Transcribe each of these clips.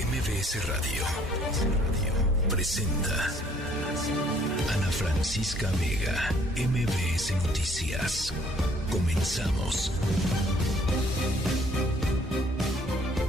MBS Radio presenta Ana Francisca Vega, MBS Noticias. Comenzamos.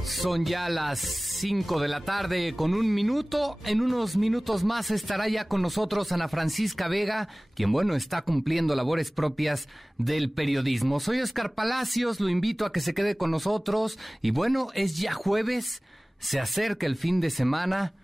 Son ya las 5 de la tarde con un minuto. En unos minutos más estará ya con nosotros Ana Francisca Vega, quien bueno está cumpliendo labores propias del periodismo. Soy Oscar Palacios, lo invito a que se quede con nosotros. Y bueno, es ya jueves, se acerca el fin de semana,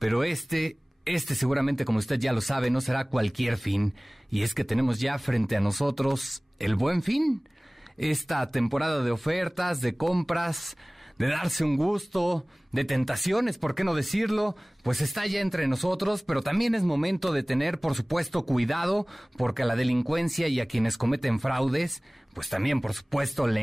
pero este, este seguramente como usted ya lo sabe, no será cualquier fin. Y es que tenemos ya frente a nosotros el buen fin. Esta temporada de ofertas, de compras, de darse un gusto, de tentaciones, ¿por qué no decirlo? Pues está ya entre nosotros, pero también es momento de tener, por supuesto, cuidado, porque a la delincuencia y a quienes cometen fraudes, pues también, por supuesto, le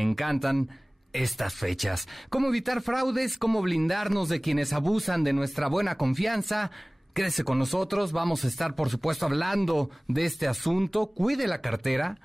encantan estas fechas. ¿Cómo evitar fraudes? ¿Cómo blindarnos de quienes abusan de nuestra buena confianza? Quédese con nosotros, vamos a estar, por supuesto, hablando de este asunto. Cuide la cartera,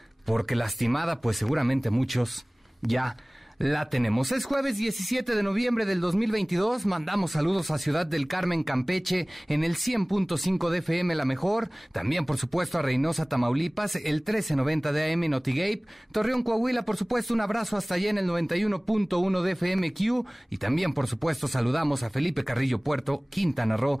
porque lastimada, pues seguramente muchos ya la tenemos. Es jueves 17 de noviembre del 2022. Mandamos saludos a Ciudad del Carmen, Campeche, en el 100.5 de FM, la mejor. También, por supuesto, a Reynosa, Tamaulipas, el 1390 de AM, Notigape. Torreón, Coahuila, por supuesto, un abrazo hasta allá en el 91.1 de FM Q. Y también, por supuesto, saludamos a Felipe Carrillo Puerto, Quintana Roo,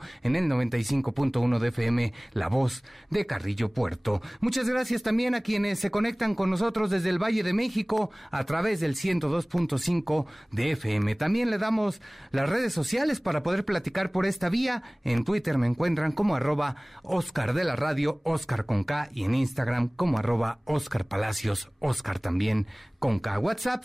en el 95.1 de FM, la voz de Carrillo Puerto. Muchas gracias también a quienes se conectan con nosotros desde el Valle de México a través del 102 cinco de FM. También le damos las redes sociales para poder platicar por esta vía. En Twitter me encuentran como arroba Oscar de la Radio, Oscar con K, y en Instagram como arroba Oscar Palacios, Oscar también con K. WhatsApp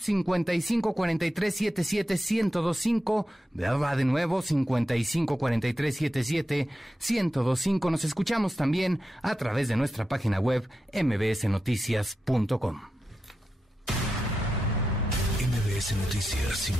5543771025. Va de nuevo 5543771025. Nos escuchamos también a través de nuestra página web mbsnoticias.com. Noticias.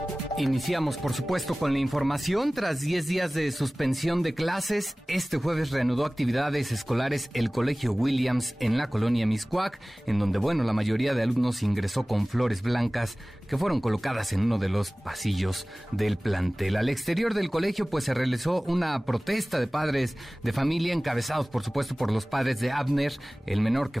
Iniciamos, por supuesto, con la información. Tras 10 días de suspensión de clases, este jueves reanudó actividades escolares el Colegio Williams en la colonia Miscuac, en donde, bueno, la mayoría de alumnos ingresó con flores blancas que fueron colocadas en uno de los pasillos del plantel. Al exterior del colegio, pues se realizó una protesta de padres de familia, encabezados, por supuesto, por los padres de Abner, el menor que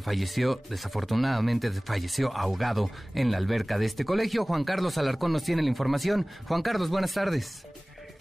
falleció, desafortunadamente, falleció ahogado en la alberca de este colegio. Juan Carlos Alarcón nos tiene la información. Juan Carlos, buenas tardes.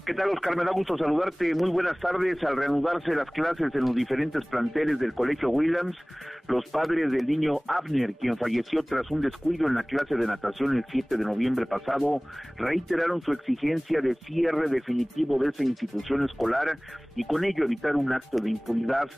¿Qué tal, Oscar? Me da gusto saludarte. Muy buenas tardes. Al reanudarse las clases en los diferentes planteles del Colegio Williams, los padres del niño Abner, quien falleció tras un descuido en la clase de natación el 7 de noviembre pasado, reiteraron su exigencia de cierre definitivo de esa institución escolar y con ello evitar un acto de impunidad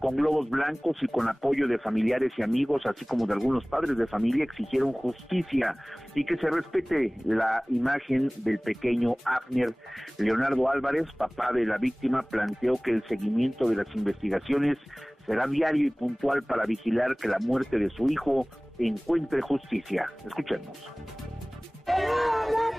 con globos blancos y con apoyo de familiares y amigos, así como de algunos padres de familia, exigieron justicia y que se respete la imagen del pequeño Abner. Leonardo Álvarez, papá de la víctima, planteó que el seguimiento de las investigaciones será diario y puntual para vigilar que la muerte de su hijo encuentre justicia. Escuchemos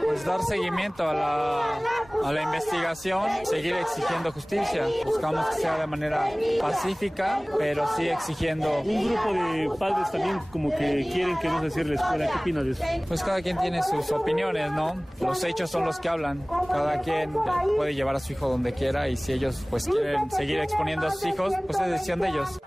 pues dar seguimiento a la, a la investigación, seguir exigiendo justicia. Buscamos que sea de manera pacífica, pero sí exigiendo. Un grupo de padres también como que quieren que no se cierre la escuela. ¿Qué opinas de eso? Pues cada quien tiene sus opiniones, ¿no? Los hechos son los que hablan. Cada quien puede llevar a su hijo donde quiera y si ellos pues quieren seguir exponiendo a sus hijos, pues es decisión de ellos.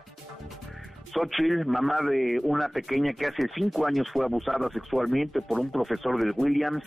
Xochitl, mamá de una pequeña que hace cinco años fue abusada sexualmente por un profesor del Williams,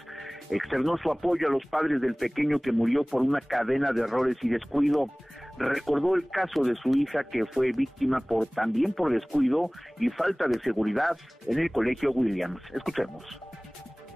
externó su apoyo a los padres del pequeño que murió por una cadena de errores y descuido. Recordó el caso de su hija que fue víctima por también por descuido y falta de seguridad en el colegio Williams. Escuchemos.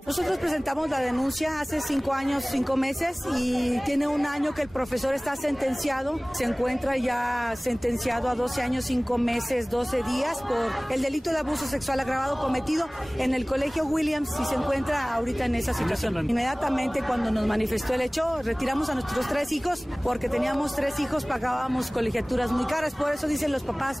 Nosotros presentamos la denuncia hace cinco años, cinco meses y tiene un año que el profesor está sentenciado. Se encuentra ya sentenciado a 12 años, cinco meses, 12 días por el delito de abuso sexual agravado cometido en el colegio Williams y se encuentra ahorita en esa situación. Inmediatamente cuando nos manifestó el hecho, retiramos a nuestros tres hijos porque teníamos tres hijos, pagábamos colegiaturas muy caras. Por eso dicen los papás,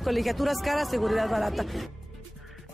colegiaturas caras, seguridad barata.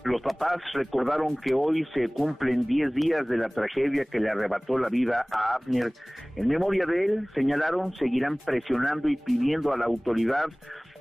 Los papás recordaron que hoy se cumplen 10 días de la tragedia que le arrebató la vida a Abner. En memoria de él, señalaron, seguirán presionando y pidiendo a la autoridad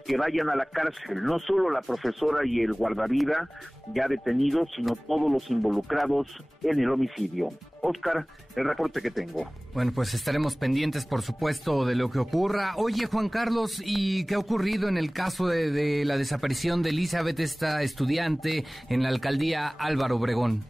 que vayan a la cárcel, no solo la profesora y el guardavida ya detenidos, sino todos los involucrados en el homicidio. Oscar, el reporte que tengo. Bueno, pues estaremos pendientes, por supuesto, de lo que ocurra. Oye, Juan Carlos, ¿y qué ha ocurrido en el caso de, de la desaparición de Elizabeth, esta estudiante en la alcaldía Álvaro Obregón?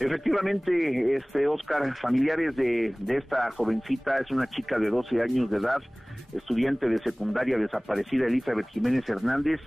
Efectivamente, este Oscar, familiares de, de esta jovencita, es una chica de 12 años de edad, estudiante de secundaria desaparecida Elizabeth Jiménez Hernández,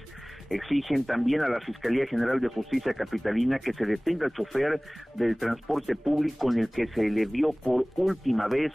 exigen también a la Fiscalía General de Justicia Capitalina que se detenga el chofer del transporte público en el que se le vio por última vez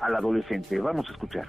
al adolescente. Vamos a escuchar.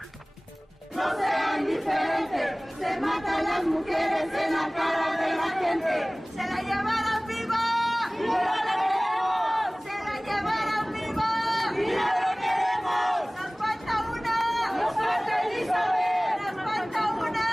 No sean diferentes, se matan las mujeres en la cara de la gente. Se la llevaron viva. ¡Viva la queremos! Se la llevaron viva. ¡Viva la queremos! Nos falta una. Nos falta Elizabeth. Nos falta una.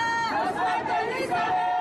Nos falta Elizabeth.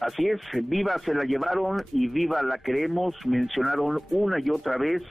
Así es, viva se la llevaron y viva la queremos, mencionaron una y otra vez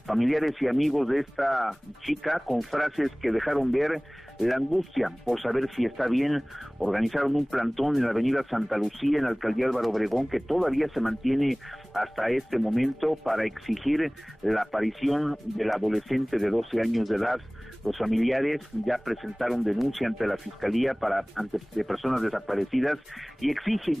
familiares y amigos de esta chica con frases que dejaron ver la angustia por saber si está bien. Organizaron un plantón en la avenida Santa Lucía, en la alcaldía Álvaro Obregón, que todavía se mantiene hasta este momento para exigir la aparición del adolescente de 12 años de edad. Los familiares ya presentaron denuncia ante la Fiscalía para ante, de personas desaparecidas y exigen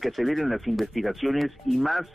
que aceleren las investigaciones y más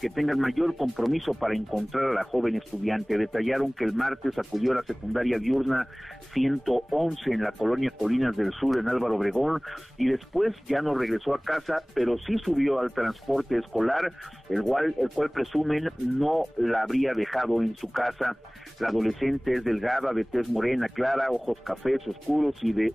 que tengan mayor compromiso para encontrar a la joven estudiante. Detallaron que el martes acudió a la secundaria diurna 111 en la colonia Colinas del Sur en Álvaro Obregón y después ya no regresó a casa, pero sí subió al transporte escolar, el cual, el cual presumen no la habría dejado en su casa. La adolescente es delgada, de tez morena clara, ojos cafés oscuros y de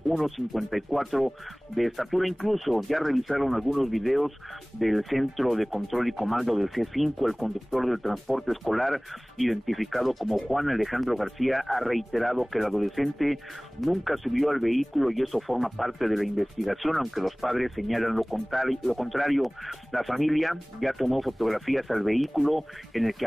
1,54 de estatura. Incluso ya revisaron algunos videos del Centro de Control y Comando del C5. El conductor del transporte escolar, identificado como Juan Alejandro García, ha reiterado que el adolescente nunca subió al vehículo y eso forma parte de la investigación, aunque los padres señalan lo contrario. Lo contrario. La familia ya tomó fotografías al vehículo en el que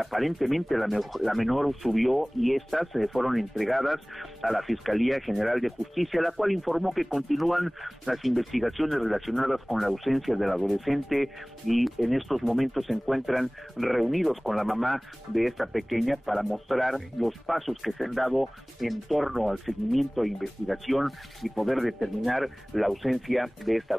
aparentemente la, la menor subió y estas se fueron entregadas a la Fiscalía General de Justicia, la cual informó que continúan las investigaciones relacionadas con la ausencia del adolescente y en estos momentos se encuentran reunidos con la mamá de esta pequeña para mostrar los pasos que se han dado en torno al seguimiento e investigación y poder determinar la ausencia de esta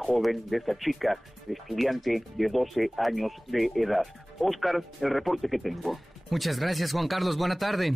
joven, de esta chica estudiante de 12 años de edad. Oscar, el reporte que tengo. Muchas gracias, Juan Carlos. Buena tarde.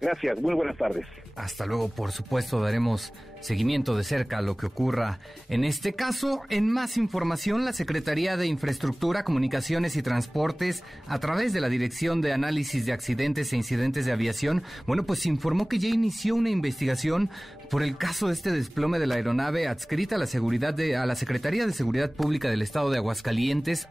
Gracias, muy buenas tardes. Hasta luego, por supuesto, daremos seguimiento de cerca a lo que ocurra. En este caso, en más información, la Secretaría de Infraestructura, Comunicaciones y Transportes, a través de la Dirección de Análisis de Accidentes e Incidentes de Aviación, bueno, pues informó que ya inició una investigación por el caso de este desplome de la aeronave adscrita a la seguridad de, a la Secretaría de Seguridad Pública del Estado de Aguascalientes,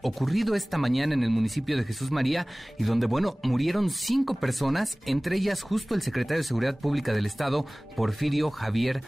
ocurrido esta mañana en el municipio de Jesús María, y donde, bueno, murieron cinco personas, entre ellas justo el secretario de Seguridad Pública del Estado, Porfirio Javier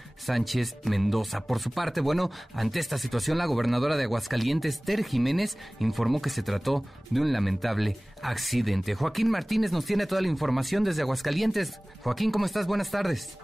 Mendoza. Por su parte, bueno, ante esta situación, la gobernadora de Aguascalientes, Ter Jiménez, informó que se trató de un lamentable accidente. Joaquín Martínez nos tiene toda la información desde Aguascalientes. Joaquín, ¿cómo estás? Buenas tardes.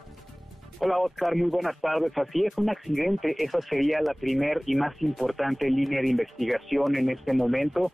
Hola Oscar, muy buenas tardes. Así es, un accidente. Esa sería la primer y más importante línea de investigación en este momento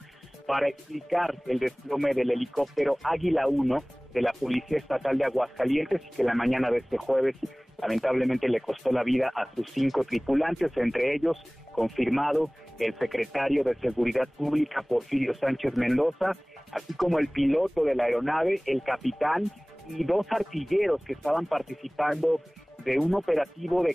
para explicar el desplome del helicóptero Águila 1 de la Policía Estatal de Aguascalientes que la mañana de este jueves lamentablemente le costó la vida a sus cinco tripulantes, entre ellos confirmado el secretario de Seguridad Pública Porfirio Sánchez Mendoza, así como el piloto de la aeronave, el capitán y dos artilleros que estaban participando de un operativo de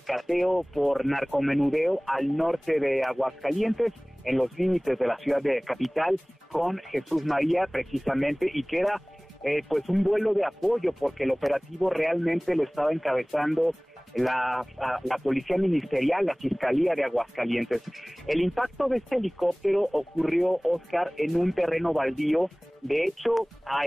cateo por narcomenudeo al norte de Aguascalientes, en los límites de la ciudad de capital, con Jesús María precisamente, y que era eh, pues un vuelo de apoyo, porque el operativo realmente lo estaba encabezando la, la, Policía Ministerial, la Fiscalía de Aguascalientes. El impacto de este helicóptero ocurrió, Oscar, en un terreno baldío, de hecho, a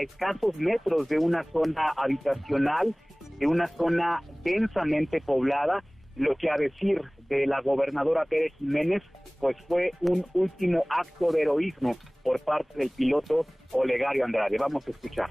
escasos metros de una zona habitacional, de una zona densamente poblada, lo que a decir de la gobernadora Pérez Jiménez, pues fue un último acto de heroísmo por parte del piloto Olegario Andrade. Vamos a escuchar.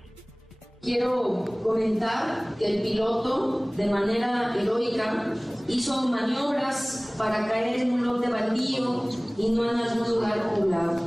Quiero comentar que el piloto, de manera heroica, hizo maniobras para caer en un lote baldío y no en algún lugar poblado.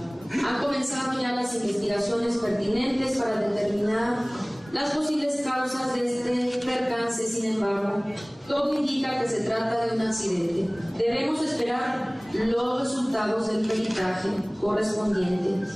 Han comenzado ya las investigaciones pertinentes para determinar las posibles causas de este percance, sin embargo, todo indica que se trata de un accidente. Debemos esperar los resultados del peritaje correspondiente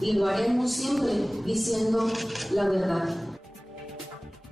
y lo haremos siempre diciendo la verdad.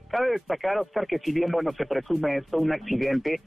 Cabe destacar, Oscar, que si bien, bueno, se presume esto un accidente,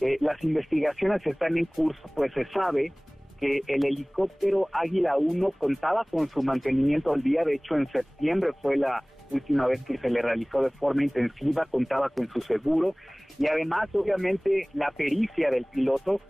eh, las investigaciones están en curso, pues se sabe que el helicóptero Águila 1 contaba con su mantenimiento al día, de hecho en septiembre fue la última vez que se le realizó de forma intensiva, contaba con su seguro y además obviamente la pericia del piloto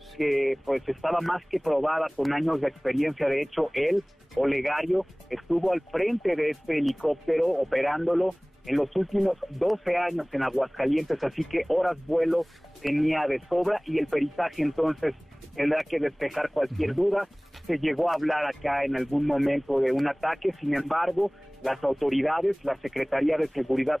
que pues estaba más que probada con años de experiencia, de hecho él, Olegario, estuvo al frente de este helicóptero operándolo en los últimos 12 años en Aguascalientes, así que horas vuelo tenía de sobra y el peritaje entonces tendrá que despejar cualquier duda. Se llegó a hablar acá en algún momento de un ataque, sin embargo, las autoridades, la Secretaría de Seguridad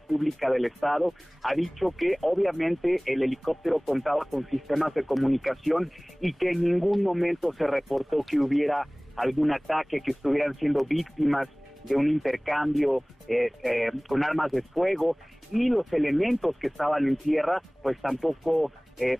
Pública del Estado ha dicho que obviamente el helicóptero contaba con sistemas de comunicación y que en ningún momento se reportó que hubiera algún ataque, que estuvieran siendo víctimas de un intercambio eh, eh, con armas de fuego. Y los elementos que estaban en tierra pues tampoco eh,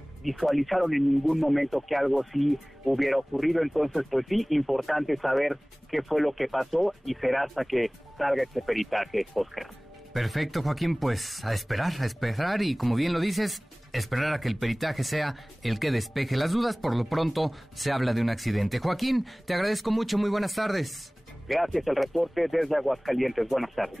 visualizaron en ningún momento que algo así hubiera ocurrido. Entonces, pues sí, importante saber qué fue lo que pasó y será hasta que salga este peritaje, Oscar. Perfecto, Joaquín, pues a esperar, a esperar y como bien lo dices, esperar a que el peritaje sea el que despeje las dudas. Por lo pronto se habla de un accidente. Joaquín, te agradezco mucho, muy buenas tardes. Gracias, el reporte desde Aguascalientes. Buenas tardes.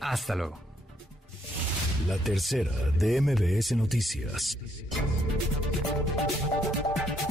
Hasta luego. La tercera de MBS Noticias.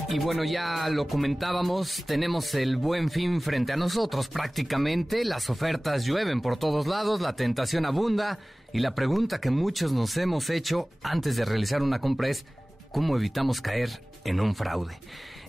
Y bueno, ya lo comentábamos, tenemos el buen fin frente a nosotros prácticamente, las ofertas llueven por todos lados, la tentación abunda y la pregunta que muchos nos hemos hecho antes de realizar una compra es, ¿cómo evitamos caer en un fraude?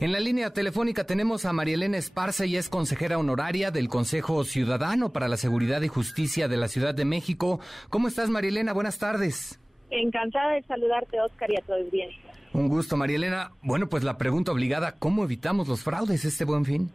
En la línea telefónica tenemos a Marielena Esparza y es consejera honoraria del Consejo Ciudadano para la Seguridad y Justicia de la Ciudad de México. ¿Cómo estás, Marielena? Buenas tardes. Encantada de saludarte, Oscar, y a todos bien. Un gusto, Marielena. Bueno, pues la pregunta obligada, ¿cómo evitamos los fraudes este buen fin?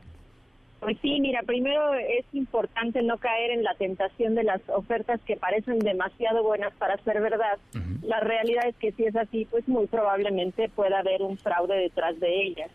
Pues sí, mira, primero es importante no caer en la tentación de las ofertas que parecen demasiado buenas para ser verdad. La realidad es que si es así, pues muy probablemente pueda haber un fraude detrás de ellas.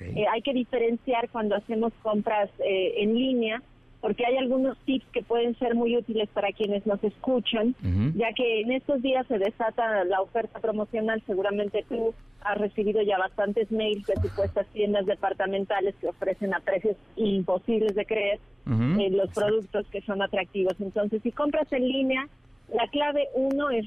Eh, hay que diferenciar cuando hacemos compras eh, en línea, porque hay algunos tips que pueden ser muy útiles para quienes nos escuchan, ya que en estos días se desata la oferta promocional. Seguramente tú has recibido ya bastantes mails de supuestas tiendas departamentales que ofrecen a precios imposibles de creer eh, los productos que son atractivos. Entonces, si compras en línea, la clave uno es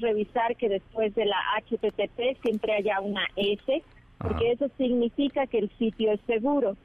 revisar que después de la HTTP siempre haya una S porque eso significa que el sitio es seguro.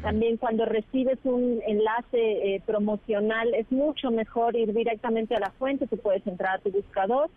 También cuando recibes un enlace eh, promocional es mucho mejor ir directamente a la fuente, tú puedes entrar a tu buscador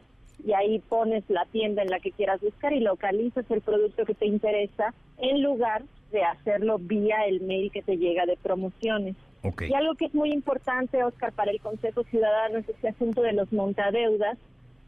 y ahí pones la tienda en la que quieras buscar y localizas el producto que te interesa en lugar de hacerlo vía el mail que te llega de promociones. Y algo que es muy importante, Oscar, para el Consejo Ciudadano es este asunto de los montadeudas,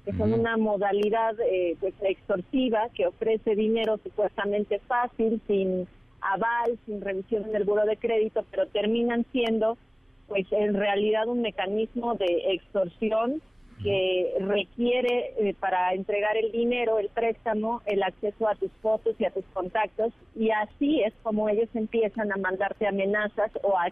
que son una modalidad eh, pues, extorsiva que ofrece dinero supuestamente fácil, sin aval, sin revisión en el buro de crédito, pero terminan siendo pues en realidad un mecanismo de extorsión que requiere eh, para entregar el dinero, el préstamo, el acceso a tus fotos y a tus contactos. Y así es como ellos empiezan a mandarte amenazas o a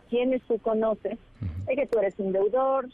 quienes tú conoces de que tú eres un deudor,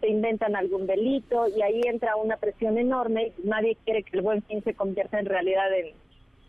te inventan algún delito y ahí entra una presión enorme. Nadie quiere que el buen fin se convierta en realidad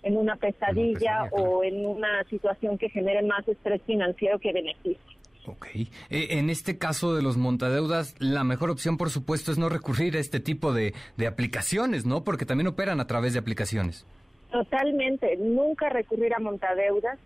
en, una pesadilla, o en una situación que genere más estrés financiero que beneficio. Ok. Eh, en este caso de los montadeudas, la mejor opción, por supuesto, es no recurrir a este tipo de, de aplicaciones, ¿no? Porque también operan a través de aplicaciones. Totalmente. Nunca recurrir a montadeudas.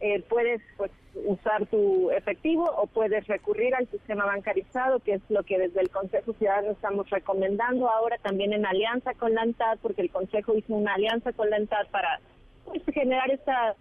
Eh, puedes pues, usar tu efectivo o puedes recurrir al sistema bancarizado, que es lo que desde el Consejo Ciudadano estamos recomendando ahora también en alianza con la ANTAD, porque el Consejo hizo una alianza con la ANTAD para pues, generar esta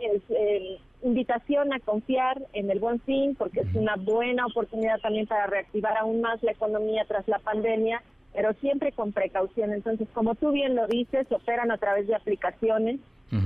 eh, invitación a confiar en el buen fin, porque es una buena oportunidad también para reactivar aún más la economía tras la pandemia pero siempre con precaución. Entonces, como tú bien lo dices, operan a través de aplicaciones.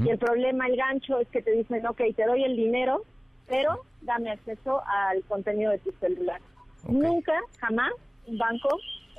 Y el problema, el gancho, es que te dicen, ok, te doy el dinero, pero dame acceso al contenido de tu celular. Nunca, jamás, un banco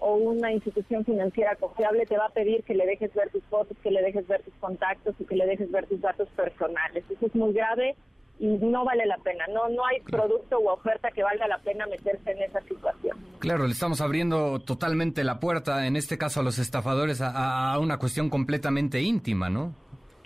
o una institución financiera confiable te va a pedir que le dejes ver tus fotos, que le dejes ver tus contactos y que le dejes ver tus datos personales. Eso es muy grave y no vale la pena. No, no hay producto u oferta que valga la pena meterse en esa situación. Claro, le estamos abriendo totalmente la puerta, en este caso a los estafadores, a, a una cuestión completamente íntima, ¿no?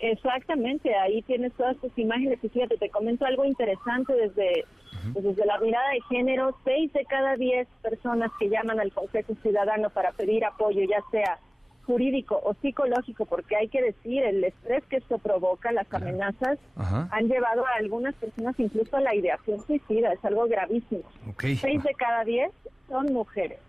Exactamente, ahí tienes todas tus imágenes y fíjate, te comento algo interesante desde, pues, desde la mirada de género, seis de cada diez personas que llaman al Consejo Ciudadano para pedir apoyo, ya sea jurídico o psicológico, porque hay que decir, el estrés que esto provoca, las amenazas, han llevado a algunas personas incluso a la ideación suicida, es algo gravísimo. Seis de cada diez son mujeres.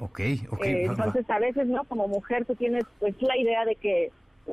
Okay, eh, entonces, a veces, ¿no? Como mujer, tú tienes pues la idea de que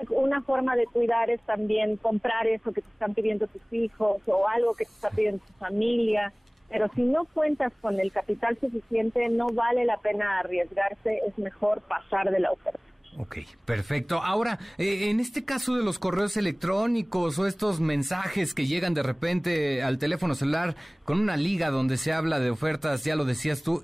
una forma de cuidar es también comprar eso que te están pidiendo tus hijos o algo que te está pidiendo tu familia. Pero si no cuentas con el capital suficiente, no vale la pena arriesgarse, es mejor pasar de la oferta. Ok, perfecto. Ahora, eh, en este caso de los correos electrónicos o estos mensajes que llegan de repente al teléfono celular con una liga donde se habla de ofertas, ya lo decías tú,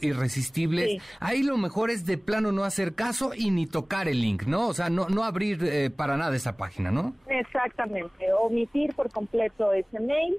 irresistibles, ahí lo mejor es de plano no hacer caso y ni tocar el link, ¿no? O sea, no, no abrir eh, para nada esa página, ¿no? Exactamente, omitir por completo ese mail.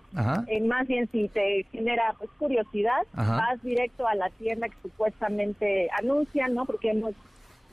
Eh, más bien si te genera pues curiosidad, vas directo a la tienda que supuestamente anuncian, ¿no? Porque hemos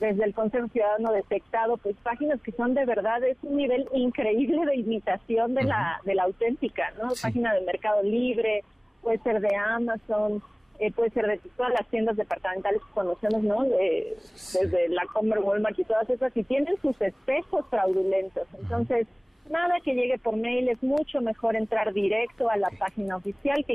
desde el Consejo Ciudadano detectado pues páginas que son de verdad es un nivel increíble de imitación de la de la auténtica no página de Mercado Libre puede ser de Amazon eh, puede ser de todas las tiendas departamentales que conocemos no desde la Comer Walmart y todas esas y tienen sus espejos fraudulentos. Entonces nada que llegue por mail es mucho mejor entrar directo a la página oficial que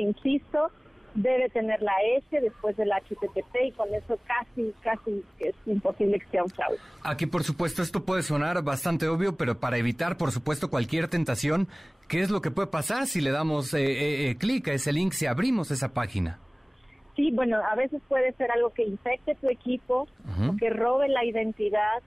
insisto debe tener la S después del HTTP y con eso casi, casi es imposible que sea un fraude. Aquí, por supuesto, esto puede sonar bastante obvio, pero para evitar, por supuesto, cualquier tentación, ¿qué es lo que puede pasar si le damos eh, eh, eh, clic a ese link, si abrimos esa página? Sí, bueno, a veces puede ser algo que infecte tu equipo o que robe la identidad.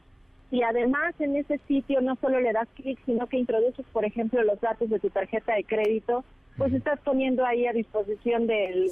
Y además en ese sitio no solo le das clic, sino que introduces, por ejemplo, los datos de tu tarjeta de crédito pues estás poniendo ahí a disposición de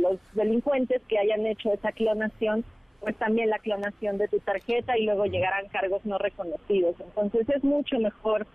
los delincuentes que hayan hecho esa clonación, pues también la clonación de tu tarjeta y luego llegarán cargos no reconocidos. Entonces es mucho mejor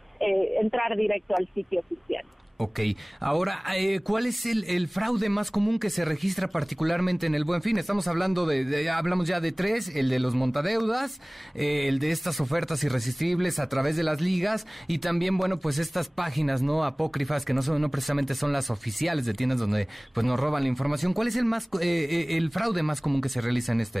eh, entrar directo al sitio oficial. Ok, ahora, eh, ¿cuál es el, fraude más común que se registra particularmente en el Buen Fin? Estamos hablando de, hablamos ya de tres, el de los montadeudas, eh, el de estas ofertas irresistibles a través de las ligas y también, bueno, pues estas páginas no apócrifas que no son, no precisamente son las oficiales de tiendas donde pues nos roban la información. ¿Cuál es el más, eh, el fraude más común que se realiza en esta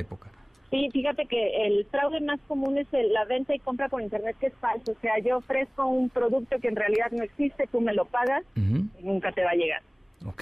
época? Sí, fíjate que el fraude más común es la venta y compra por internet que es falso. O sea, yo ofrezco un producto que en realidad no existe, tú me lo pagas y nunca te va a llegar.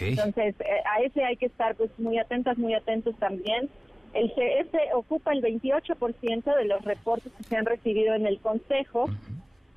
Entonces, eh, a ese hay que estar pues muy atentas, muy atentos también. El CS ocupa el 28% de los reportes que se han recibido en el Consejo,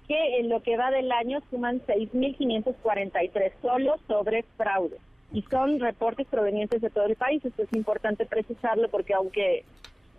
que en lo que va del año suman 6.543 solo sobre fraude. Y son reportes provenientes de todo el país. Esto es importante precisarlo porque aunque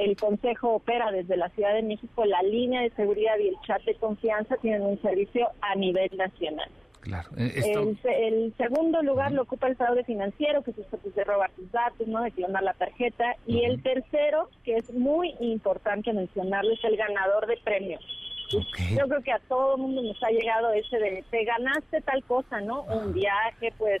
el Consejo opera desde la Ciudad de México, la línea de seguridad y el chat de confianza tienen un servicio a nivel nacional. Claro. Eh, el, segundo lugar lo ocupa el fraude financiero, que es esto pues, de robar tus datos, ¿no? de clonar la tarjeta. Y el tercero, que es muy importante mencionarlo, es el ganador de premios. Yo creo que a todo el mundo nos ha llegado ese de, te ganaste tal cosa, ¿no? Un viaje, puede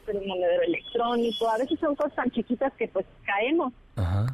ser un monedero electrónico, a veces son cosas tan chiquitas que pues caemos,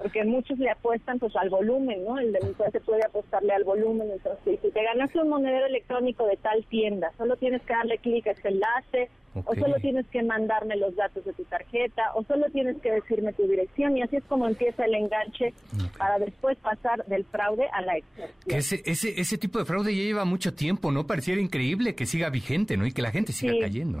porque muchos le apuestan pues al volumen, ¿no? El delincuente puede apostarle al volumen, entonces si te ganaste un monedero electrónico de tal tienda, solo tienes que darle clic a ese enlace, o solo tienes que mandarme los datos de tu tarjeta, o solo tienes que decirme tu dirección, y así es como empieza el enganche para después pasar del fraude a la extorsión. Ese, ese, ese tipo de fraude ya lleva mucho tiempo, ¿no? Pareciera increíble que siga vigente, ¿no? Y que la gente siga cayendo,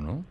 ¿no?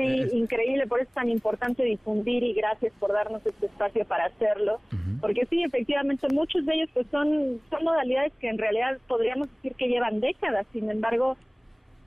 Sí, increíble, por eso es tan importante difundir y gracias por darnos este espacio para hacerlo, porque sí, efectivamente, muchos de ellos pues son, son modalidades que en realidad podríamos decir que llevan décadas, sin embargo,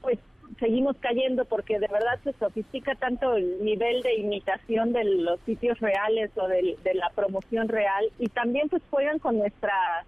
pues seguimos cayendo porque de verdad se sofistica tanto el nivel de imitación de los sitios reales o de, la promoción real y también pues juegan con nuestra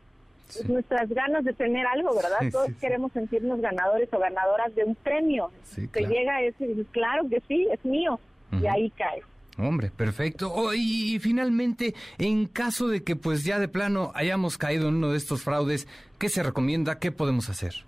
pues, nuestras ganas de tener algo, ¿verdad? Todos queremos sentirnos ganadores o ganadoras de un premio. que llega ese y dices, claro que sí, es mío. Y ahí cae. Hombre, perfecto. Oh, y, finalmente, en caso de que pues ya de plano hayamos caído en uno de estos fraudes, ¿qué se recomienda? ¿Qué podemos hacer?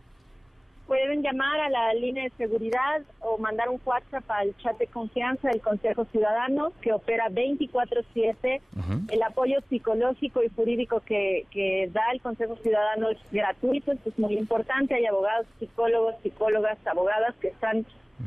Pueden llamar a la línea de seguridad o mandar un WhatsApp al chat de confianza del Consejo Ciudadano que opera 24/7. El apoyo psicológico y jurídico que, que da el Consejo Ciudadano es gratuito, esto es muy importante. Hay abogados, psicólogos, psicólogas, abogadas que están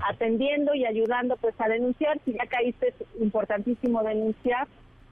atendiendo y ayudando pues a denunciar. Si ya caíste es importantísimo denunciar.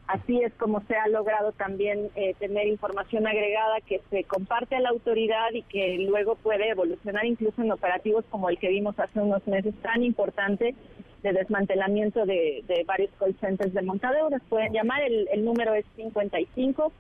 Así es como se ha logrado también eh, tener información agregada que se comparte a la autoridad y que luego puede evolucionar incluso en operativos como el que vimos hace unos meses tan importante de desmantelamiento de, varios call centers de montadeuras. Pueden llamar, el, el número es 55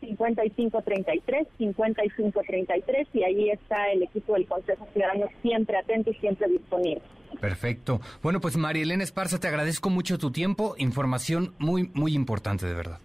5533, 5533 y ahí está el equipo del Consejo Ciudadano siempre atento y siempre disponible. Perfecto. Bueno, pues María Elena Esparza, te agradezco mucho tu tiempo, información muy, muy importante, de verdad.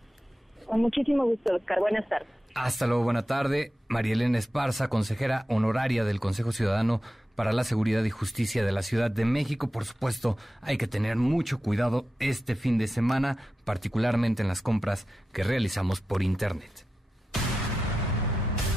Con muchísimo gusto, Oscar. Buenas tardes. Hasta luego, buena tarde. María Elena Esparza, consejera honoraria del Consejo Ciudadano para la Seguridad y Justicia de la Ciudad de México. Por supuesto, hay que tener mucho cuidado este fin de semana, particularmente en las compras que realizamos por Internet.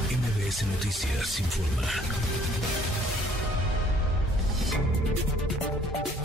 MBS Noticias informa.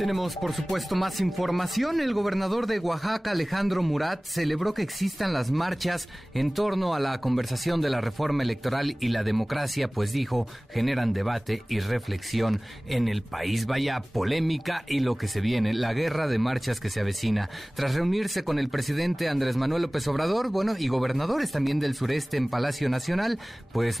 Tenemos, por supuesto, más información. El gobernador de Oaxaca, Alejandro Murat, celebró que existan las marchas en torno a la conversación de la reforma electoral y la democracia, pues dijo, generan debate y reflexión en el país. Vaya polémica y lo que se viene, la guerra de marchas que se avecina. Tras reunirse con el presidente Andrés Manuel López Obrador, bueno, y gobernadores también del sureste en Palacio Nacional, pues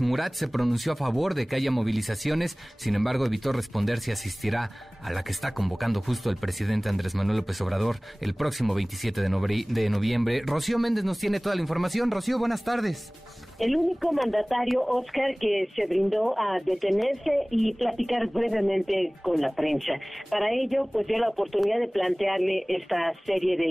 Murat se pronunció a favor de que haya movilizaciones, sin embargo evitó responder si asistirá a la que está convocando justo el presidente Andrés Manuel López Obrador el próximo 27 de, de noviembre. Rocío Méndez nos tiene toda la información. Rocío, buenas tardes. El único mandatario, Oscar, que se brindó a detenerse y platicar brevemente con la prensa. Para ello, pues dio la oportunidad de plantearle esta serie de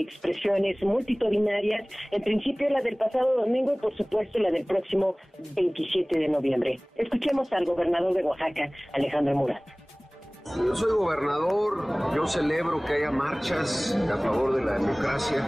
expresiones multitudinarias, en principio la del pasado domingo y por supuesto la del próximo 27 de noviembre. Escuchemos al gobernador de Oaxaca, Alejandro Murat. Yo soy gobernador, yo celebro que haya marchas a favor de la democracia.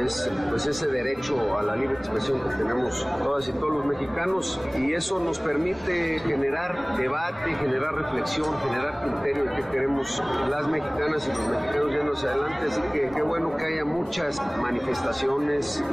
Es pues ese derecho a la libre expresión que tenemos todas y todos los mexicanos y eso nos permite generar debate, generar reflexión, generar criterio de qué queremos las mexicanas y los mexicanos yendo hacia adelante. Así que qué bueno que haya muchas manifestaciones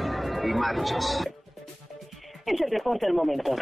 y marchas. Es el reporte del momento.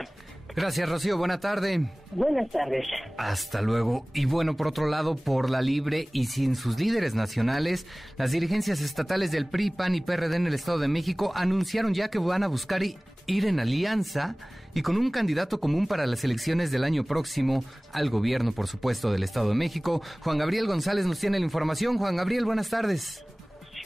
Gracias, Rocío. Buena tarde. Buenas tardes. Hasta luego. Y bueno, por otro lado, por la libre y sin sus líderes nacionales, las dirigencias estatales del PRI, PAN y PRD en el Estado de México anunciaron ya que van a buscar ir en alianza y con un candidato común para las elecciones del año próximo al gobierno, por supuesto, del Estado de México. Juan Gabriel González nos tiene la información. Juan Gabriel, buenas tardes.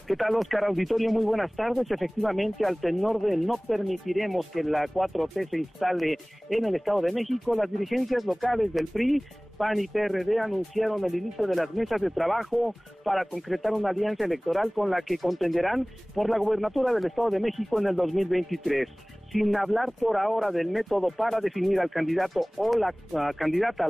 ¿Qué tal, Oscar Auditorio? Muy buenas tardes. Efectivamente, al tenor de no permitiremos que la 4T se instale en el Estado de México, las dirigencias locales del PRI, PAN y PRD anunciaron el inicio de las mesas de trabajo para concretar una alianza electoral con la que contenderán por la gubernatura del Estado de México en el 2023 sin hablar por ahora del método para definir al candidato o la candidata a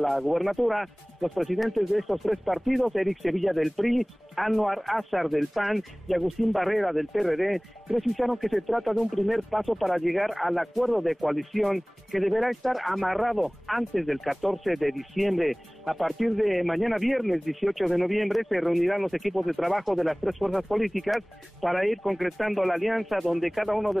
la gubernatura, los presidentes de estos tres partidos, Eric Sevilla del PRI, Anuar Azar del PAN y Agustín Barrera del PRD, precisaron que se trata de un primer paso para llegar al acuerdo de coalición que deberá estar amarrado antes del 14 de diciembre. A partir de mañana viernes 18 de noviembre se reunirán los equipos de trabajo de las tres fuerzas políticas para ir concretando la alianza donde cada uno de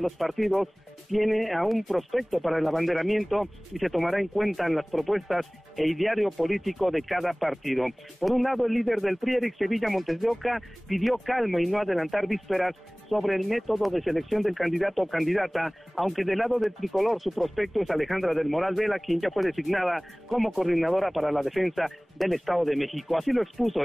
los partidos tiene a un prospecto para el abanderamiento y se tomará en cuenta en las propuestas e ideario político de cada partido. Por un lado, el líder del PRI, Sevilla Montes de Oca, pidió calma y no adelantar vísperas sobre el método de selección del candidato o candidata, aunque del lado del tricolor su prospecto es Alejandra del Moral Vela, quien ya fue designada como coordinadora para la defensa del Estado de México. Así lo expuso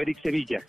Eric Sevilla.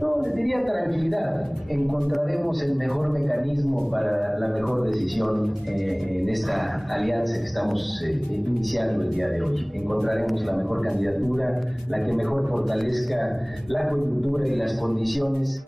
No, les diría tranquilidad. Encontraremos el mejor mecanismo para la mejor decisión eh, en esta alianza que estamos eh, iniciando el día de hoy. Encontraremos la mejor candidatura, la que mejor fortalezca la coyuntura y las condiciones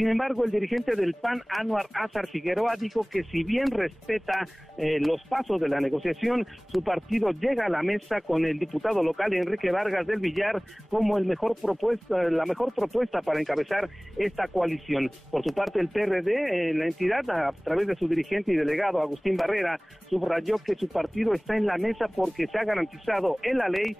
Sin embargo, el dirigente del PAN, Anuar Azar Figueroa, dijo que si bien respeta eh, los pasos de la negociación, su partido llega a la mesa con el diputado local Enrique Vargas del Villar como el mejor propuesta, la mejor propuesta para encabezar esta coalición. Por su parte, el PRD, eh, la entidad, a través de su dirigente y delegado Agustín Barrera, subrayó que su partido está en la mesa porque se ha garantizado en la ley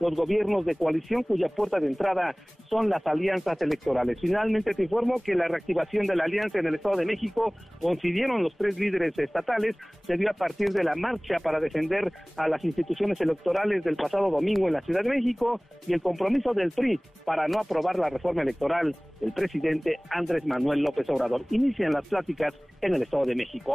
los gobiernos de coalición cuya puerta de entrada son las alianzas electorales. Finalmente te informo que la reactivación de la alianza en el Estado de México coincidieron los tres líderes estatales, se dio a partir de la marcha para defender a las instituciones electorales del pasado domingo en la Ciudad de México y el compromiso del PRI para no aprobar la reforma electoral del presidente Andrés Manuel López Obrador. Inician las pláticas en el Estado de México.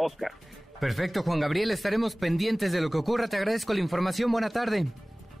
Oscar. Perfecto, Juan Gabriel, estaremos pendientes de lo que ocurra. Te agradezco la información. Buena tarde.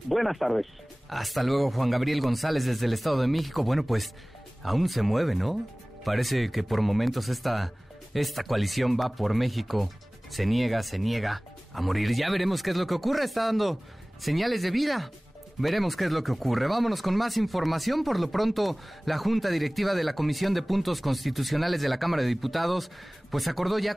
Buenas tardes. Hasta luego, Juan Gabriel González desde el Estado de México. Bueno, pues aún se mueve, ¿no? Parece que por momentos esta, esta coalición va por México se niega, se niega a morir. Ya veremos qué es lo que ocurre, está dando señales de vida. Veremos qué es lo que ocurre. Vámonos con más información. Por lo pronto, la Junta Directiva de la Comisión de Puntos Constitucionales de la Cámara de Diputados, pues acordó ya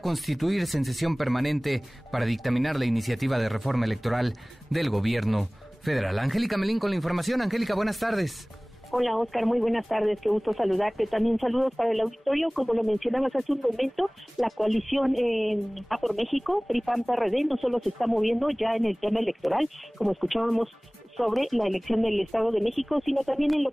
constituirse en sesión permanente para dictaminar la iniciativa de reforma electoral del gobierno federal. Angélica Melín con la información. Angélica, buenas tardes. Hola Oscar, muy buenas tardes, qué gusto saludarte. También saludos para el auditorio, como lo mencionabas hace un momento, la coalición en A por México, PRI-PAN-PRD, no solo se está moviendo ya en el tema electoral, como escuchábamos sobre la elección del Estado de México, sino también en lo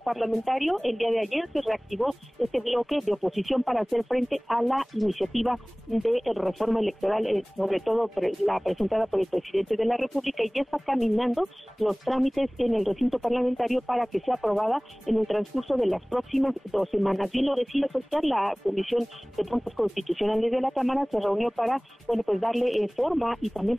parlamentario. El día de ayer se reactivó este bloque de oposición para hacer frente a la iniciativa de reforma electoral, eh, sobre todo la presentada por el presidente de la República, y ya está caminando los trámites en el recinto parlamentario para que sea aprobada en el transcurso de las próximas dos semanas. Bien lo decía Oscar, la Comisión de Puntos Constitucionales de la Cámara se reunió para, bueno, pues darle eh, forma y también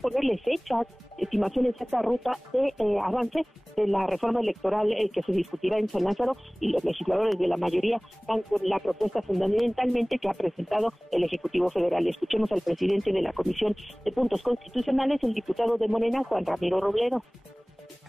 ponerle fechas, estimaciones a esta ruta de eh, avance de la reforma electoral eh, que se discutirá en San Lázaro y los legisladores de la mayoría van con la propuesta fundamentalmente que ha presentado el Ejecutivo Federal. Escuchemos al presidente de la Comisión de Puntos Constitucionales, el diputado de Morena, Juan Ramiro Robledo.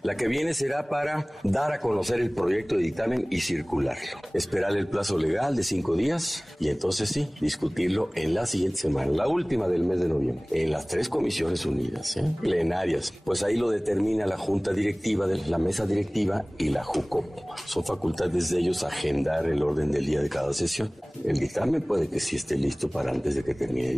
La que viene será para dar a conocer el proyecto de dictamen y circularlo. Esperar el plazo legal de cinco días y entonces sí, discutirlo en la siguiente semana, la última del mes de noviembre, en las tres comisiones unidas, ¿eh? plenarias. Pues ahí lo determina la junta directiva, de la mesa directiva y la JUCOP. Son facultades de ellos agendar el orden del día de cada sesión. El dictamen puede que sí esté listo para antes de que termine el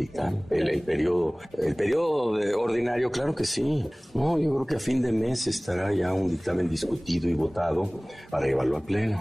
dictamen. El, periodo, el periodo ordinario, claro que sí. No, yo creo que a fin de mes estará ya un dictamen discutido y votado para llevarlo al Pleno.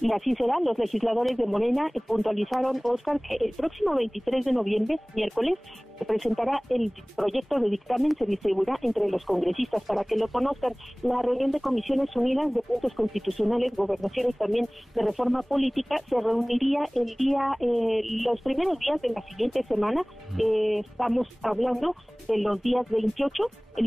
Y así será, los legisladores de Morena puntualizaron, Oscar, que el próximo 23 de noviembre, miércoles, se presentará el proyecto de dictamen, se distribuirá entre los congresistas para que lo conozcan. La reunión de comisiones unidas de puntos constitucionales, gobernaciones también de reforma política, se reuniría el día, eh, los primeros días de la siguiente semana. Eh, estamos hablando de los días 28, el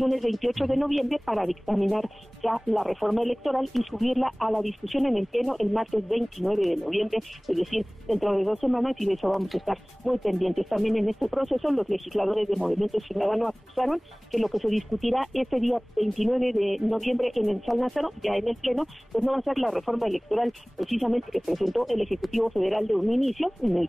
lunes 28 de noviembre, para dictaminar ya la reforma electoral y subirla a la discusión en el pleno el martes 29 de noviembre, es decir, dentro de dos semanas, y de eso vamos a estar muy pendientes. También en este proceso, los legisladores de Movimiento Ciudadano acusaron que lo que se discutirá este día 29 de noviembre en el San Lázaro, ya en el Pleno, pues no va a ser la reforma electoral precisamente que presentó el Ejecutivo Federal de un inicio en el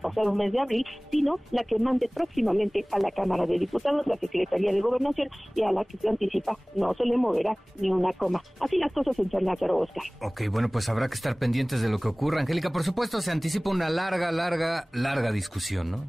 pasado mes de abril, sino la que mande próximamente a la Cámara de Diputados, la Secretaría de Gobernación, y a la que se anticipa no se le moverá ni una coma. Así las cosas en San Lázaro, Oscar. Ok, bueno, pues habrá que estar pendientes de lo que ocurra. Angélica, por supuesto, se anticipa una larga, larga, larga discusión, ¿no?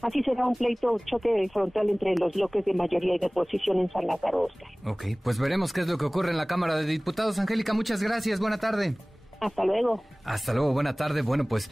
Así será un pleito choque frontal entre los bloques de mayoría y de oposición en San Lázaro, Oscar. Ok, pues veremos qué es lo que ocurre en la Cámara de Diputados. Angélica, muchas gracias. Buena tarde. Hasta luego. Hasta luego, buena tarde. Bueno, pues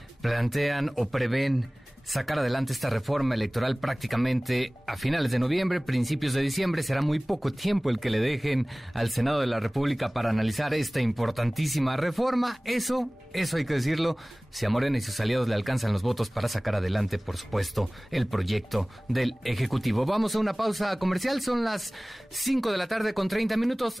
plantean o prevén sacar adelante esta reforma electoral prácticamente a finales de noviembre, principios de diciembre. Será muy poco tiempo el que le dejen al Senado de la República para analizar esta importantísima reforma. Eso, eso hay que decirlo, si a Morena y sus aliados le alcanzan los votos para sacar adelante, por supuesto, el proyecto del Ejecutivo. Vamos a una pausa comercial. Son las 5 de la tarde con 30 minutos.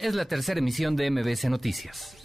Es la tercera emisión de MBC Noticias.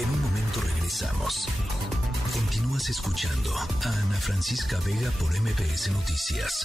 En un momento regresamos. Continúas escuchando a Ana Francisca Vega por MBS Noticias.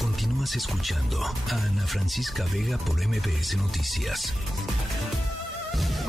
Continúas escuchando a Ana Francisca Vega por MBS Noticias.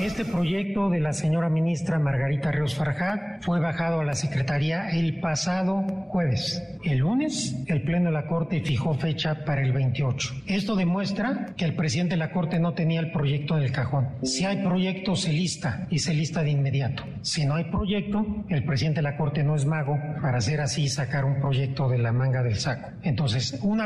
Este proyecto de la señora ministra Margarita Ríos Farjá fue bajado a la Secretaría el pasado jueves. El lunes, el Pleno de la Corte fijó fecha para el 28. Esto demuestra que el presidente de la Corte no tenía el proyecto en el cajón. Si hay proyecto, se lista y se lista de inmediato. Si no hay proyecto, el presidente de la Corte no es mago para hacer así sacar un proyecto de la manga del saco. Entonces, una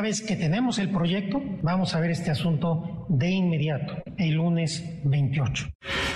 vez que tenemos el proyecto, vamos a ver este asunto de inmediato, el lunes 28.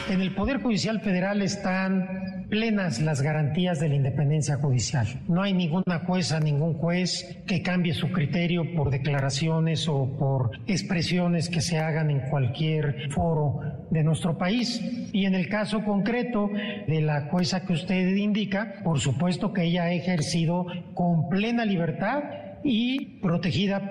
En el Poder Judicial Federal están plenas las garantías de la independencia judicial. No hay ninguna jueza, ningún juez que cambie su criterio por declaraciones o por expresiones que se hagan en cualquier foro de nuestro país. Y en el caso concreto de la jueza que usted indica, por supuesto que ella ha ejercido con plena libertad y protegida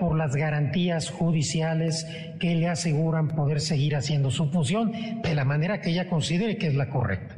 por las garantías judiciales que le aseguran poder seguir haciendo su función de la manera que ella considere que es la correcta.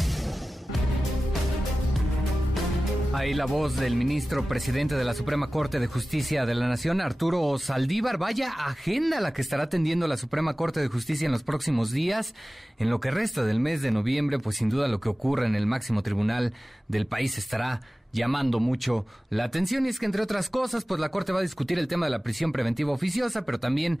Ahí la voz del ministro presidente de la Suprema Corte de Justicia de la Nación, Arturo Saldívar. Vaya agenda la que estará atendiendo la Suprema Corte de Justicia en los próximos días. En lo que resta del mes de noviembre, pues sin duda lo que ocurre en el máximo tribunal del país estará llamando mucho la atención. Y es que, entre otras cosas, pues la Corte va a discutir el tema de la prisión preventiva oficiosa, pero también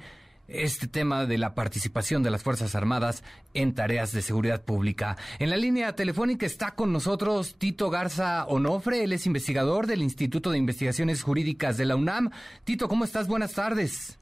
este tema de la participación de las Fuerzas Armadas en tareas de seguridad pública. En la línea telefónica está con nosotros Tito Garza Onofre, él es investigador del Instituto de Investigaciones Jurídicas de la UNAM. Tito, ¿cómo estás? Buenas tardes.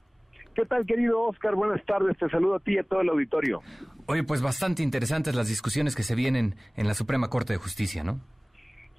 ¿Qué tal, querido Oscar? Buenas tardes. Te saludo a ti y a todo el auditorio. Oye, pues bastante interesantes las discusiones que se vienen en la Suprema Corte de Justicia, ¿no?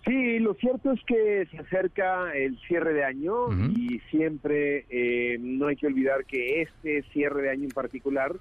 Sí, lo cierto es que se acerca el cierre de año y siempre eh, no hay que olvidar que este cierre de año en particular,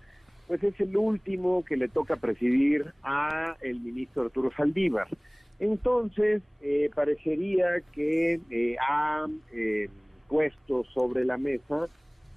pues es el último que le toca presidir a el ministro Arturo Saldívar. Entonces, eh, parecería que eh, ha puesto sobre la mesa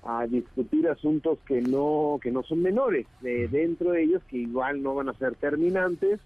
a discutir asuntos que no que no son menores, dentro de ellos que igual no van a ser terminantes,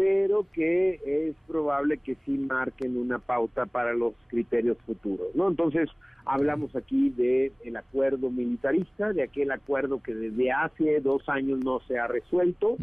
pero que es probable que sí marquen una pauta para los criterios futuros, ¿no? Entonces, hablamos aquí de el acuerdo militarista, de aquel acuerdo que desde hace dos años no se ha resuelto,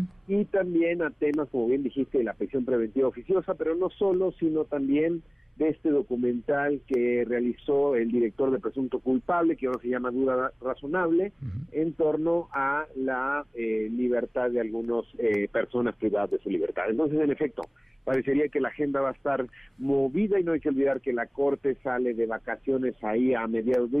y también a temas, como bien dijiste, de la prisión preventiva oficiosa, pero no solo, sino también de este documental que realizó el director de Presunto Culpable, que ahora se llama Duda Razonable, en torno a la eh, libertad de algunas eh, personas privadas de su libertad. Entonces, en efecto, parecería que la agenda va a estar movida y no hay que olvidar que la Corte sale de vacaciones ahí a mediados de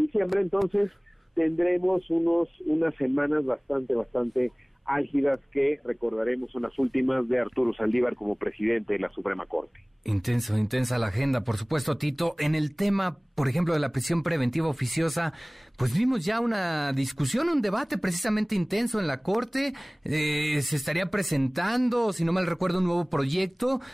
diciembre, entonces tendremos unos unas semanas bastante, bastante álgidas que recordaremos son las últimas de Arturo Saldívar como presidente de la Suprema Corte. Intenso, intensa la agenda, por supuesto, Tito. En el tema, por ejemplo, de la prisión preventiva oficiosa, pues vimos ya una discusión, un debate precisamente intenso en la Corte. Eh, se estaría presentando, si no mal recuerdo, un nuevo proyecto,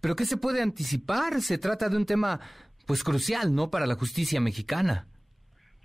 pero ¿qué se puede anticipar? Se trata de un tema, pues, crucial, ¿no?, para la justicia mexicana.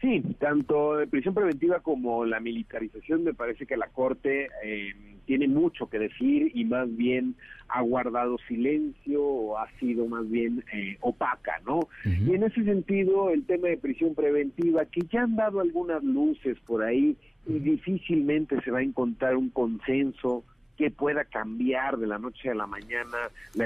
Sí, tanto de prisión preventiva como la militarización me parece que la Corte eh, tiene mucho que decir y más bien ha guardado silencio o ha sido más bien eh, opaca, ¿no? Y en ese sentido el tema de prisión preventiva, que ya han dado algunas luces por ahí y difícilmente se va a encontrar un consenso que pueda cambiar de la noche a la mañana la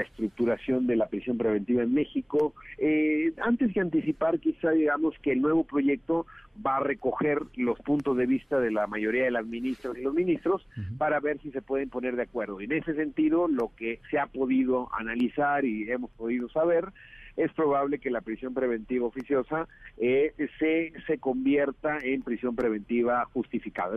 estructuración de la prisión preventiva en México. Eh, antes de anticipar, quizá digamos que el nuevo proyecto va a recoger los puntos de vista de la mayoría de las ministras y los ministros para ver si se pueden poner de acuerdo. En ese sentido, lo que se ha podido analizar y hemos podido saber es probable que la prisión preventiva oficiosa eh, se, se convierta en prisión preventiva justificada.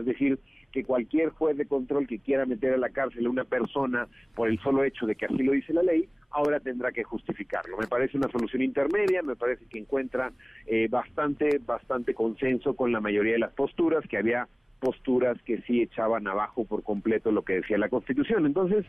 Es decir, que cualquier juez de control que quiera meter a la cárcel a una persona por el solo hecho de que así lo dice la ley, ahora tendrá que justificarlo. Me parece una solución intermedia, me parece que encuentra eh, bastante, bastante consenso con la mayoría de las posturas, que había posturas que sí echaban abajo por completo lo que decía la Constitución. Entonces,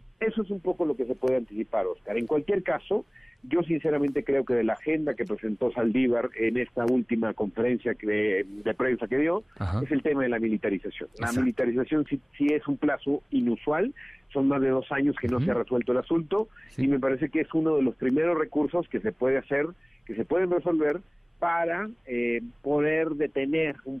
eso es un poco lo que se puede anticipar, Oscar. En cualquier caso, yo sinceramente creo que de la agenda que presentó Saldívar en esta última conferencia de, prensa que dio, es el tema de la militarización. La militarización sí, es un plazo inusual, son más de dos años que no se ha resuelto el asunto y me parece que es uno de los primeros recursos que se puede hacer, que se pueden resolver para eh, poder detener un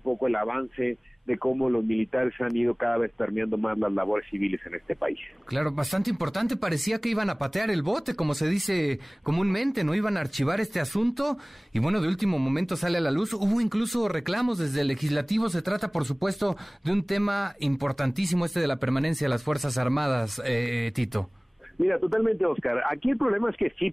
poco el avance de cómo los militares han ido cada vez permeando más las labores civiles en este país. Claro, bastante importante. Parecía que iban a patear el bote, como se dice comúnmente, no iban a archivar este asunto. Y bueno, de último momento sale a la luz. Hubo incluso reclamos desde el legislativo. Se trata, por supuesto, de un tema importantísimo, este de la permanencia de las Fuerzas Armadas, eh, Tito. Mira, totalmente, Oscar. Aquí el problema es que sí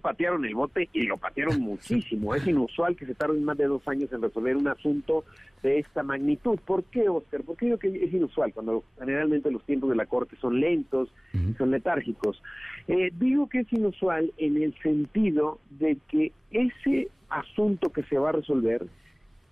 patearon el bote y lo patearon muchísimo. Es inusual que se tarden más de dos años en resolver un asunto de esta magnitud. ¿Por qué, Oscar? Porque digo que es inusual cuando generalmente los tiempos de la Corte son lentos, son letárgicos. Eh, digo que es inusual en el sentido de que ese asunto que se va a resolver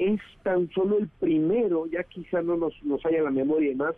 es tan solo el primero, ya quizá no nos, nos haya la memoria y más,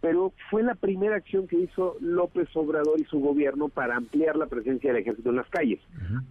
pero fue la primera acción que hizo López Obrador y su gobierno para ampliar la presencia del ejército en las calles,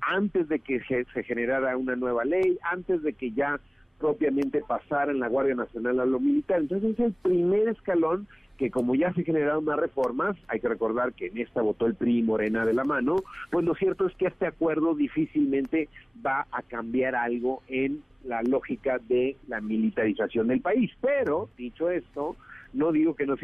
antes de que se, generara una nueva ley, antes de que ya propiamente pasara en la Guardia Nacional a lo militar. Entonces es el primer escalón que como ya se generaron más reformas, hay que recordar que en esta votó el PRI Morena de la mano, pues lo cierto es que este acuerdo difícilmente va a cambiar algo en la lógica de la militarización del país. Pero, dicho esto, no digo que no es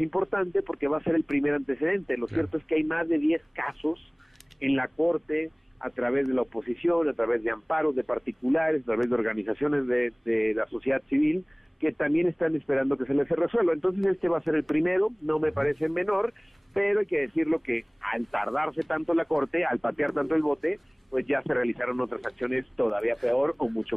importante porque va a ser el primer antecedente. Lo cierto es que hay más de 10 casos en la Corte a través de la oposición, a través de amparos de particulares, a través de organizaciones de, de la sociedad civil, que también están esperando que se les resuelva. Entonces este va a ser el primero, no me parece menor, pero hay que decirlo que al tardarse tanto la Corte, al patear tanto el bote, pues ya se realizaron otras acciones todavía peor o mucho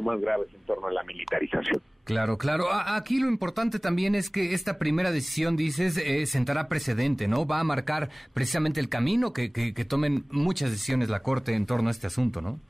más graves en torno a la militarización. Claro, claro. Aquí lo importante también es que esta primera decisión, dices, eh, sentará precedente, ¿no? Va a marcar precisamente el camino que, que, tomen muchas decisiones la Corte en torno a este asunto, ¿no?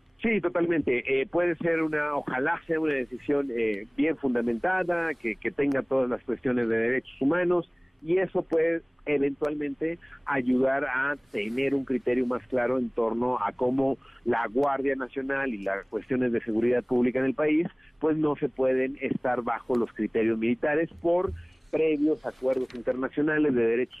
Sí, totalmente. Eh, puede ser una, ojalá sea una decisión eh, bien fundamentada, que, que tenga todas las cuestiones de derechos humanos y eso puede eventualmente ayudar a tener un criterio más claro en torno a cómo la Guardia Nacional y las cuestiones de seguridad pública en el país pues no se pueden estar bajo los criterios militares por previos acuerdos internacionales de derechos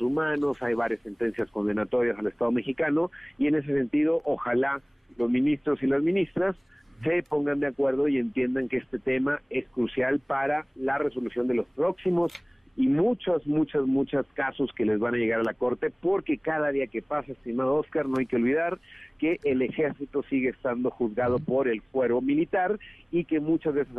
humanos, hay varias sentencias condenatorias al Estado mexicano y en ese sentido ojalá los ministros y las ministras se pongan de acuerdo y entiendan que este tema es crucial para la resolución de los próximos y muchos, muchos, muchos casos que les van a llegar a la Corte, porque cada día que pasa, estimado Oscar, no hay que olvidar que el ejército sigue estando juzgado por el fuero militar y que muchas de esas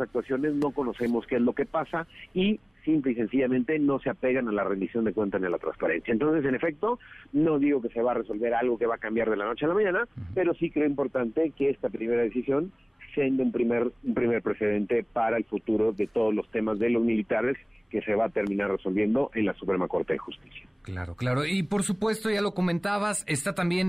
actuaciones no conocemos qué es lo que pasa y simple y sencillamente no se apegan a la rendición de cuentas ni a la transparencia. Entonces, en efecto, no digo que se va a resolver algo que va a cambiar de la noche a la mañana, pero sí creo importante que esta primera decisión siendo un primer, un primer precedente para el futuro de todos los temas de los militares que se va a terminar resolviendo en la Suprema Corte de Justicia. Claro, claro. Y por supuesto, ya lo comentabas, está también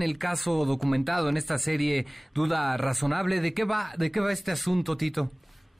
el caso documentado en esta serie Duda Razonable. ¿De qué va, de qué va este asunto, Tito?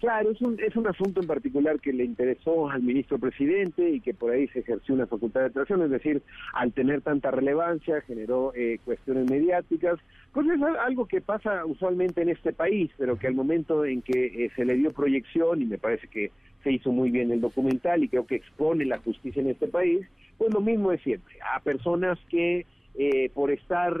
Claro, es un, es un asunto en particular que le interesó al ministro presidente y que por ahí se ejerció una facultad de atracción, es decir, al tener tanta relevancia generó eh, cuestiones mediáticas, pues es algo que pasa usualmente en este país, pero que al momento en que eh, se le dio proyección, y me parece que se hizo muy bien el documental y creo que expone la justicia en este país, pues lo mismo es siempre, a personas que eh, por estar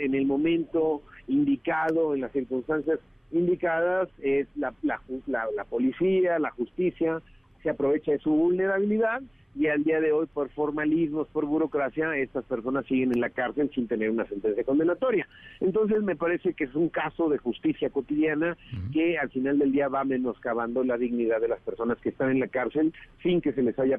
en el momento indicado, en las circunstancias indicadas, es la, la, la policía, la justicia, se aprovecha de su vulnerabilidad y al día de hoy por formalismos, por burocracia, estas personas siguen en la cárcel sin tener una sentencia condenatoria. Entonces me parece que es un caso de justicia cotidiana que al final del día va menoscabando la dignidad de las personas que están en la cárcel sin que se les haya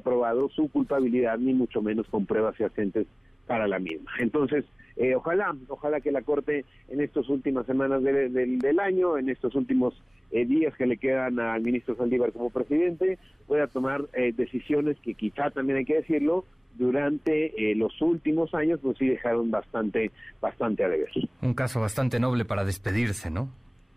probado su culpabilidad ni mucho menos con pruebas fehacientes para la misma. Entonces, eh, ojalá, ojalá que la Corte en estas últimas semanas del año, en estos últimos eh, días que le quedan al ministro Saldívar como presidente, pueda tomar eh, decisiones que quizá también hay que decirlo, durante los últimos años pues sí dejaron bastante, bastante a deber. Un caso bastante noble para despedirse, ¿no?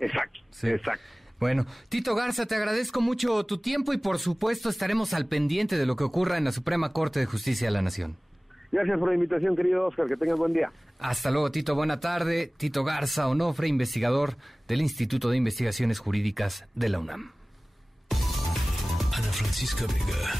Exacto, exacto. Bueno, Tito Garza, te agradezco mucho tu tiempo y por supuesto estaremos al pendiente de lo que ocurra en la Suprema Corte de Justicia de la Nación. Gracias por la invitación, querido Oscar. Que tengas buen día. Hasta luego, Tito. Buena tarde. Tito Garza Onofre, investigador del Instituto de Investigaciones Jurídicas de la UNAM. Ana Francisca Vega,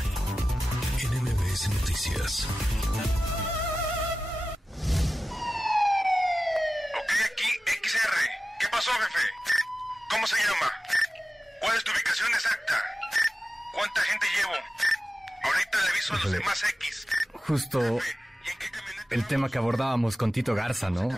NMBS Noticias. Ok, aquí XR. ¿Qué pasó, jefe? ¿Cómo se llama? ¿Cuál es tu ubicación exacta? ¿Cuánta gente llevo? Ahorita le aviso a los demás X. Justo el tema que abordábamos con Tito Garza, ¿no?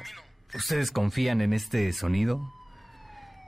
¿Ustedes confían en este sonido?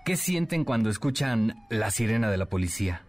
¿Qué sienten cuando escuchan la sirena de la policía?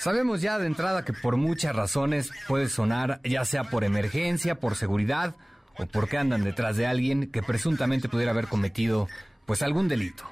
Sabemos ya de entrada que por muchas razones puede sonar, ya sea por emergencia, por seguridad o porque andan detrás de alguien que presuntamente pudiera haber cometido pues algún delito.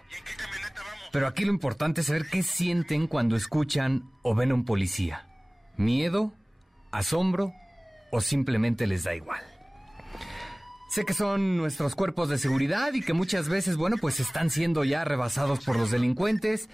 Pero aquí lo importante es saber qué sienten cuando escuchan o ven a un policía. ¿Miedo? ¿Asombro? ¿O simplemente les da igual? Sé que son nuestros cuerpos de seguridad y que muchas veces, bueno, pues están siendo ya rebasados por los delincuentes,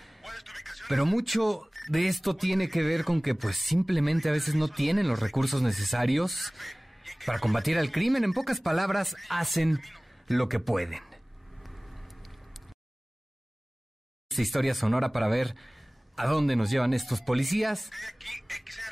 pero mucho de esto tiene que ver con que pues simplemente a veces no tienen los recursos necesarios para combatir al crimen. En pocas palabras, hacen lo que pueden. Esta historia sonora para ver a dónde nos llevan estos policías.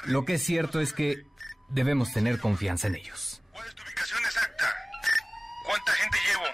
Lo que es cierto es que debemos tener confianza en ellos. ¿Cuál es tu ubicación exacta? ¿Cuánta gente llevo?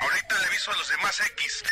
Ahorita le aviso a los demás X.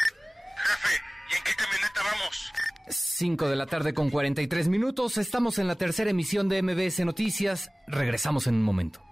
Jefe, ¿y en qué camioneta vamos? 5 de la tarde con 43 minutos. Estamos en la tercera emisión de MBS Noticias. Regresamos en un momento.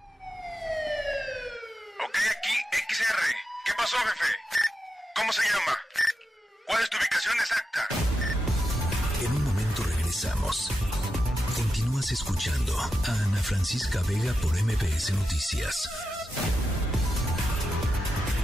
A Ana Francisca Vega por MBS Noticias.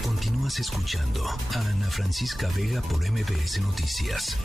Continúas escuchando a Ana Francisca Vega por MBS Noticias.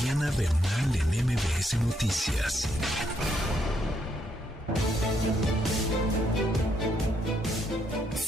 Diana Bernal en MBS Noticias.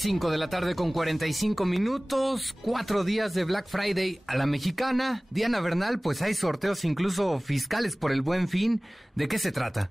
Cinco de la tarde con 45 minutos, cuatro días de Black Friday a la mexicana. Diana Bernal, pues hay sorteos incluso fiscales por el buen fin. ¿De qué se trata?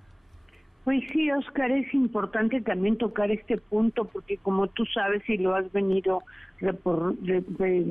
Pues sí, Oscar, es importante también tocar este punto porque como tú sabes y lo has venido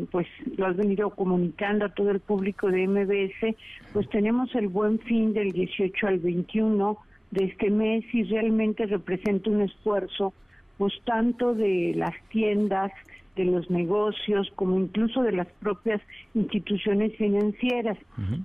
pues lo has venido comunicando a todo el público de MBS, pues tenemos el buen fin del 18 al 21 de este mes y realmente representa un esfuerzo pues tanto de las tiendas, de los negocios, como incluso de las propias instituciones financieras.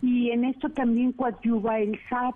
Y en esto también coadyuva el SAT,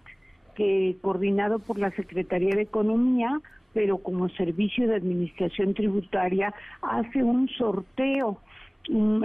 que coordinado por la Secretaría de Economía, pero como servicio de administración tributaria, hace un sorteo.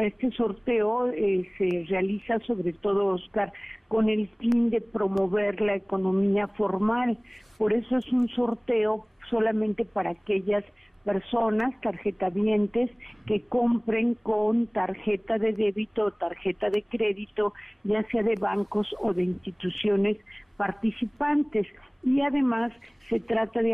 Este sorteo eh, se realiza sobre todo, Oscar, con el fin de promover la economía formal. Por eso es un sorteo solamente para aquellas personas, tarjetavientes, que compren con tarjeta de débito o tarjeta de crédito, ya sea de bancos o de instituciones participantes. Y además se trata de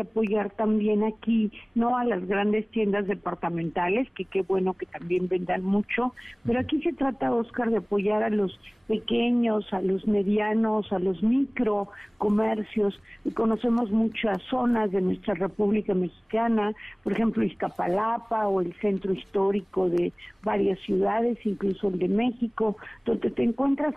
apoyar también aquí, no a las grandes tiendas departamentales, que qué bueno que también vendan mucho, pero aquí se trata, Oscar, de apoyar a los pequeños, a los medianos, a los micro comercios. Y conocemos muchas zonas de nuestra República Mexicana, por ejemplo, Iztapalapa o el centro histórico de varias ciudades, incluso el de México, donde te encuentras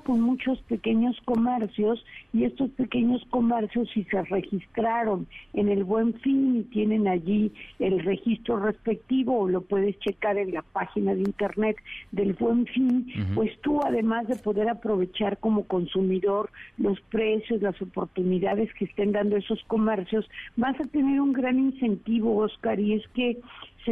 con muchos pequeños comercios y estos pequeños comercios si se registraron en el Buen Fin y tienen allí el registro respectivo o lo puedes checar en la página de internet del Buen Fin, pues tú además de poder aprovechar como consumidor los precios, las oportunidades que estén dando esos comercios, vas a tener un gran incentivo, Oscar, y es que se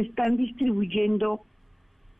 están distribuyendo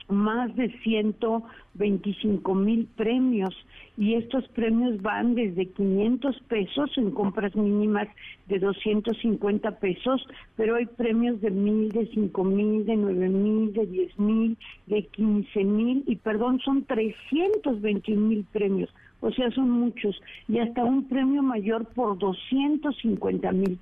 más de 125 mil premios y estos premios van desde 500 pesos en compras mínimas de 250 pesos, pero hay premios de mil, de cinco mil, de nueve mil, de diez mil, de quince mil y perdón, son 321 mil premios o sea, son muchos, y hasta un premio mayor por 250 mil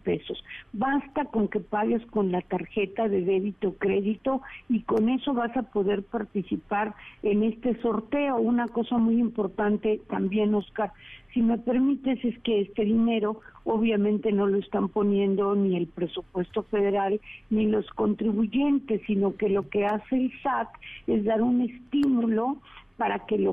pesos. Basta con que pagues con la tarjeta de débito crédito y con eso vas a poder participar en este sorteo. Una cosa muy importante también, Oscar, si me permites, es que este dinero obviamente no lo están poniendo ni el presupuesto federal ni los contribuyentes, sino que lo que hace el SAT es dar un estímulo para que lo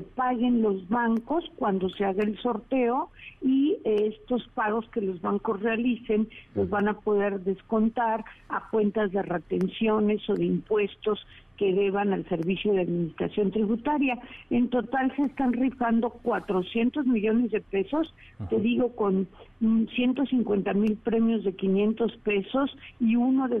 paguen los bancos cuando se haga el sorteo y estos pagos que los bancos realicen los van a poder descontar a cuentas de retenciones o de impuestos que deban al Servicio de Administración Tributaria. En total se están rifando 400 millones de pesos, te digo, con 150 mm, mil premios de 500 pesos y uno de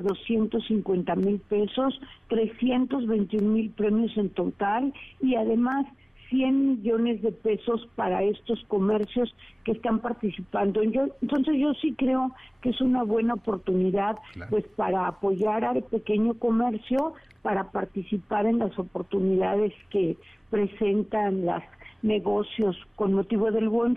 250 mil pesos, 321 mil premios en total y además 100 millones de pesos para estos comercios que están participando. Yo, entonces yo sí creo que es una buena oportunidad pues para apoyar al pequeño comercio, para participar en las oportunidades que presentan las negocios con motivo del buen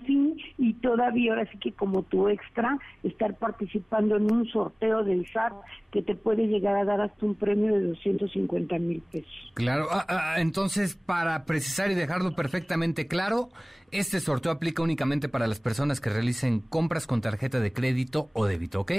fin y todavía ahora sí que como tu extra estar participando en un sorteo del SAT que te puede llegar a dar hasta un premio de 250 mil pesos. Claro, ah, ah, entonces para precisar y dejarlo perfectamente claro, este sorteo aplica únicamente para las personas que realicen compras con tarjeta de crédito o débito, ¿ok?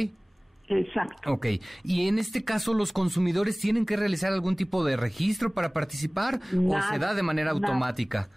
Exacto. Ok, y en este caso los consumidores tienen que realizar algún tipo de registro para participar o se da de manera automática.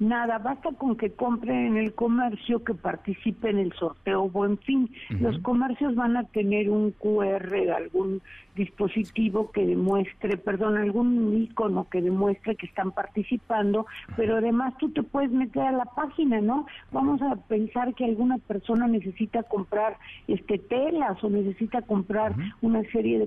Nada, basta con que compren en el comercio que participe en el sorteo Buen Fin. Los comercios van a tener un QR de algún dispositivo que demuestre, perdón, algún icono que demuestre que están participando, pero además tú te puedes meter a la página, ¿no? Vamos a pensar que alguna persona necesita comprar este telas o necesita comprar una serie de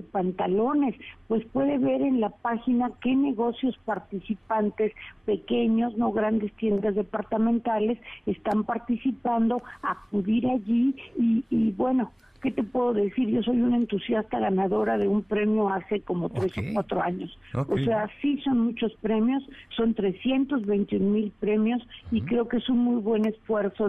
pantalones, pues puede ver en la página qué negocios participantes pequeños, no grandes tiendas departamentales están participando, acudir allí y, y bueno, ¿qué te puedo decir? Yo soy una entusiasta ganadora de un premio hace como tres o cuatro años. O sea, sí son muchos premios, son 321 mil premios y creo que es un muy buen esfuerzo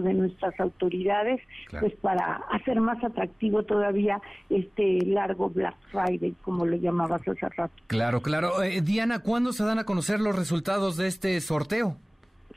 de nuestras autoridades pues para hacer más atractivo todavía este largo Black Friday, como lo llamabas hace rato. Claro, claro. Eh, Diana, ¿cuándo se dan a conocer los resultados de este sorteo?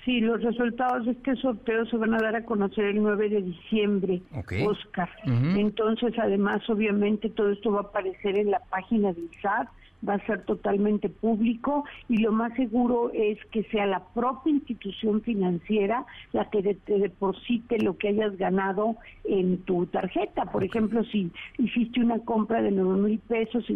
Sí, los resultados de este sorteo se van a dar a conocer el 9 de diciembre, Oscar. Entonces, además, obviamente, todo esto va a aparecer en la página del SAT va a ser totalmente público y lo más seguro es que sea la propia institución financiera la que te deposite lo que hayas ganado en tu tarjeta. Por ejemplo, si hiciste una compra de 9 mil pesos y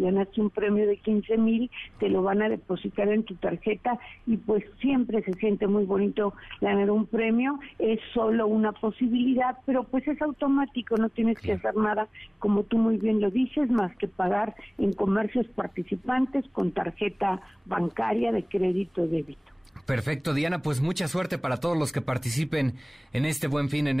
ganaste un premio de 15 mil, te lo van a depositar en tu tarjeta y pues siempre se siente muy bonito ganar un premio. Es solo una posibilidad, pero pues es automático, no tienes que hacer nada, como tú muy bien lo dices, más que pagar en comercios participantes con tarjeta bancaria de crédito débito. Perfecto, Diana, pues mucha suerte para todos los que participen en este buen fin, en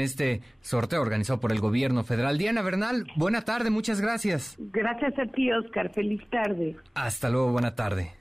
este sorteo organizado por el gobierno federal. Diana Bernal, buena tarde, muchas gracias. Gracias a ti, Oscar, feliz tarde. Hasta luego, buena tarde.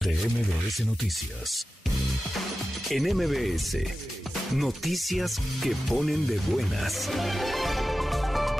De MBS Noticias. En MBS, noticias que ponen de buenas.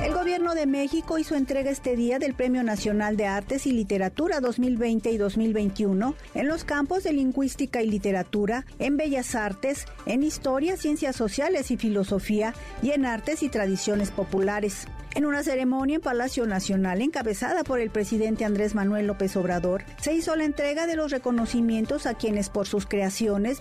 El gobierno de México hizo entrega este día del Premio Nacional de Artes y Literatura 2020 y 2021 en los campos de lingüística y literatura, en bellas artes, en historia, ciencias sociales y filosofía y en artes y tradiciones populares. En una ceremonia en Palacio Nacional encabezada por el presidente Andrés Manuel López Obrador, se hizo la entrega de los reconocimientos a quienes por sus creaciones,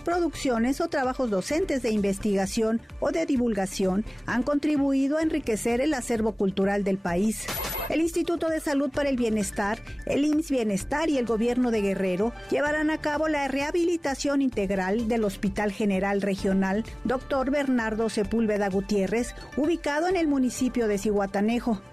producciones o trabajos docentes de investigación o de divulgación han contribuido a enriquecer el acervo cultural del país. El Instituto de Salud para el Bienestar, el IMSS Bienestar y el Gobierno de Guerrero llevarán a cabo la rehabilitación integral del Hospital General Regional Dr. Bernardo Sepúlveda Gutiérrez, ubicado en el municipio de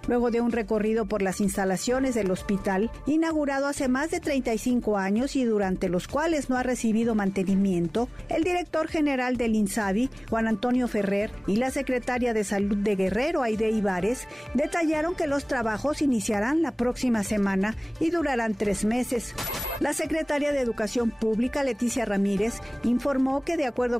Luego de un recorrido por las instalaciones del hospital, inaugurado hace más de 35 años y durante los cuales no ha recibido mantenimiento, el director general del INSABI, Juan Antonio Ferrer, y la secretaria de Salud de Guerrero, Aide Ibares, detallaron que los trabajos iniciarán la próxima semana y durarán tres meses. La secretaria de Educación Pública, Leticia Ramírez, informó que de acuerdo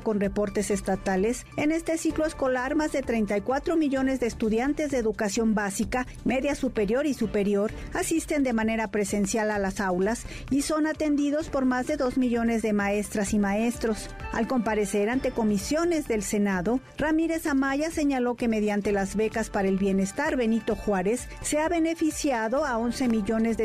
con reportes estatales, en este ciclo escolar más de 34 millones de estudiantes de educación básica, media superior y superior asisten de manera presencial a las aulas y son atendidos por más de dos millones de maestras y maestros. Al comparecer ante comisiones del Senado, Ramírez Amaya señaló que mediante las becas para el bienestar Benito Juárez se ha beneficiado a 11 millones de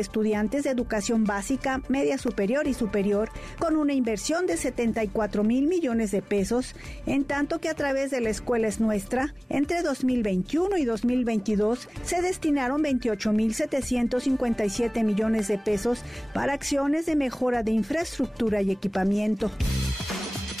estudiantes de educación básica, media superior y superior con una inversión de 74 mil millones de pesos, en tanto que a través de la Escuela es Nuestra, entre 2021 y 2022 2022 se destinaron 28.757 millones de pesos para acciones de mejora de infraestructura y equipamiento.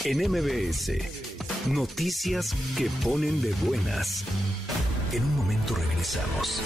En MBS, noticias que ponen de buenas. En un momento regresamos.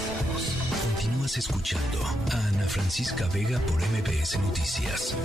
Continúas escuchando a Ana Francisca Vega por MBS Noticias.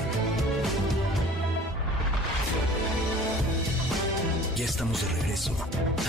Ya estamos de regreso.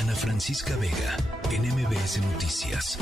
Ana Francisca Vega en MBS Noticias.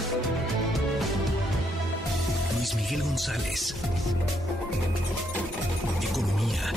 Luis Miguel González. Economía.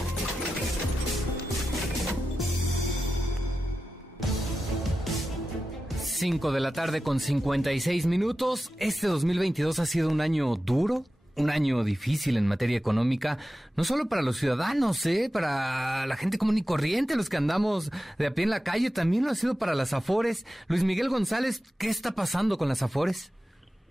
Cinco de la tarde con 56 minutos. Este 2022 ha sido un año duro, un año difícil en materia económica, no solo para los ciudadanos, ¿eh? para la gente común y corriente, los que andamos de a pie en la calle, también lo ha sido para las Afores. Luis Miguel González, ¿qué está pasando con las Afores?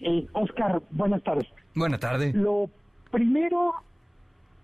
Eh, Oscar, buenas tardes. Buenas tardes. Lo primero,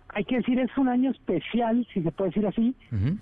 hay que decir, es un año especial, si se puede decir así,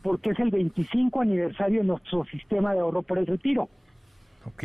porque es el 25 aniversario de nuestro sistema de ahorro por el retiro.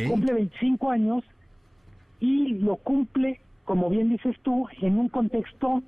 Cumple 25 años y lo cumple, como bien dices tú, en un contexto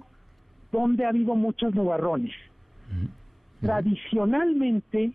donde ha habido muchos nubarrones. Tradicionalmente,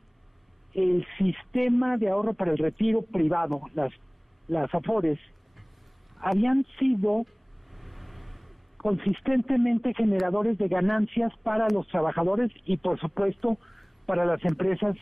el sistema de ahorro para el retiro privado, las, las AFORES, habían sido consistentemente generadores de ganancias para los trabajadores y por supuesto para las empresas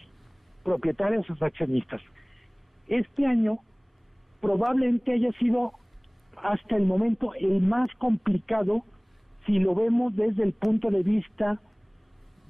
propietarias o accionistas. Este año probablemente haya sido hasta el momento el más complicado si lo vemos desde el punto de vista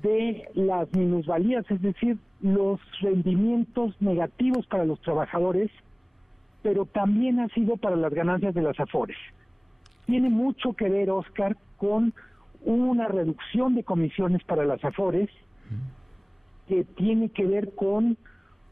de las minusvalías, es decir, los rendimientos negativos para los trabajadores, pero también ha sido para las ganancias de las AFORES. Tiene mucho que ver, Oscar, con una reducción de comisiones para las AFORES, que tiene que ver con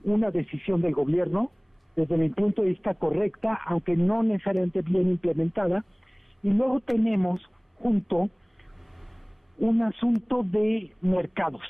una decisión del gobierno, desde mi punto de vista correcta, aunque no necesariamente bien implementada. Y luego tenemos junto un asunto de mercados.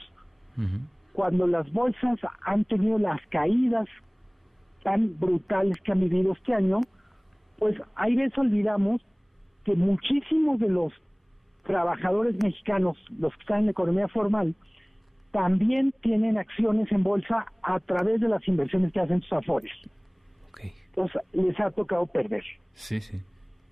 Cuando las bolsas han tenido las caídas tan brutales que han vivido este año, pues ahí veces olvidamos que muchísimos de los trabajadores mexicanos, los que están en la economía formal, también tienen acciones en bolsa a través de las inversiones que hacen sus afores. Entonces les ha tocado perder. Sí, sí.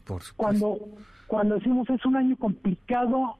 Por Cuando, cuando decimos es un año complicado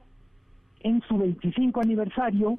en su 25 aniversario,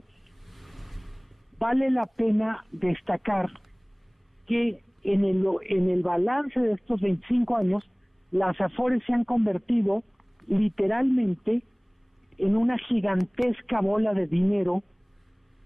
vale la pena destacar que en el, en el balance de estos 25 años, las Afores se han convertido literalmente en una gigantesca bola de dinero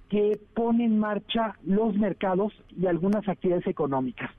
que pone en marcha los mercados y algunas actividades económicas.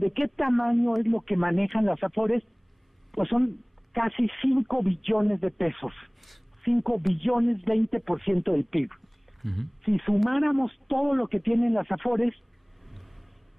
¿De qué tamaño es lo que manejan las Afores? Pues son casi 5 billones de pesos, 5 billones 20% del PIB. Si sumáramos todo lo que tienen las Afores,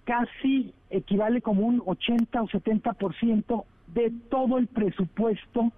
casi equivale como un 80 o 70% de todo el presupuesto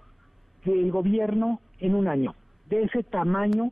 del gobierno en un año. De ese tamaño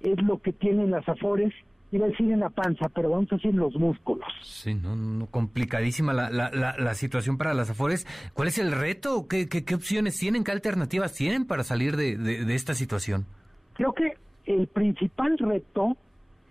es lo que tienen las Afores iba a decir en la panza, pero vamos a decir en los músculos. Sí, no, no complicadísima la, la, la, situación para las Afores. ¿Cuál es el reto? ¿Qué, qué, opciones tienen? ¿Qué alternativas tienen para salir de, de, esta situación? Creo que el principal reto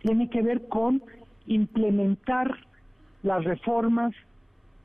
tiene que ver con implementar las reformas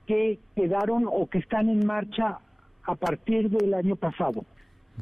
que quedaron o que están en marcha a partir del año pasado.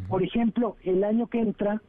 Por ejemplo, el año que entra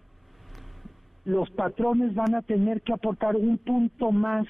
los patrones van a tener que aportar un punto más,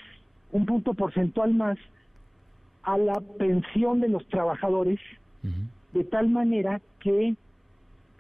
un punto porcentual más a la pensión de los trabajadores, de tal manera que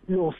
los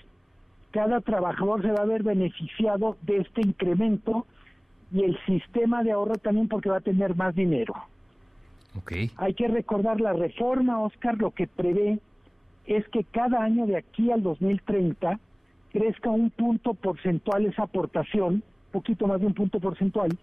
cada trabajador se va a ver beneficiado de este incremento y el sistema de ahorro también porque va a tener más dinero. Okay. Hay que recordar la reforma, Oscar, lo que prevé es que cada año de aquí al 2030 crezca un punto porcentual esa aportación, poquito más de un punto porcentual,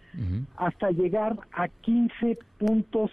hasta llegar a 15 puntos,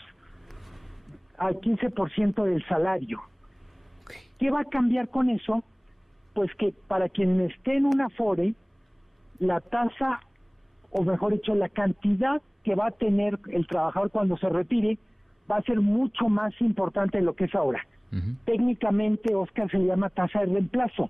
al 15% del salario. ¿Qué va a cambiar con eso? Pues que para quien esté en una FORE, la tasa, o mejor dicho, la cantidad que va a tener el trabajador cuando se retire, va a ser mucho más importante de lo que es ahora. Técnicamente, Oscar, se llama tasa de reemplazo.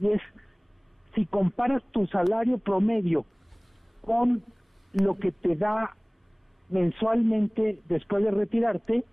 Y es, si comparas tu salario promedio con lo que te da mensualmente después de retirarte,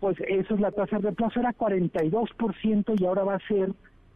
pues eso es la tasa de reemplazo, era 42% y ahora va a ser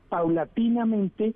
paulatinamente,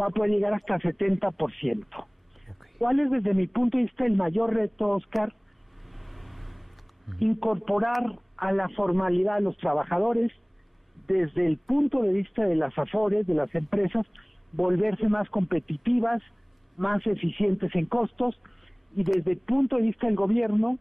va a poder llegar hasta 70%. ¿Cuál es desde mi punto de vista el mayor reto, Oscar? Incorporar a la formalidad a los trabajadores desde el punto de vista de las afores, de las empresas, volverse más competitivas, más eficientes en costos y desde el punto de vista del gobierno,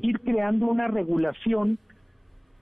ir creando una regulación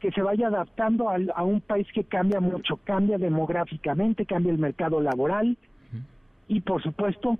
que se vaya adaptando a, un país que cambia mucho, cambia demográficamente, cambia el mercado laboral y por supuesto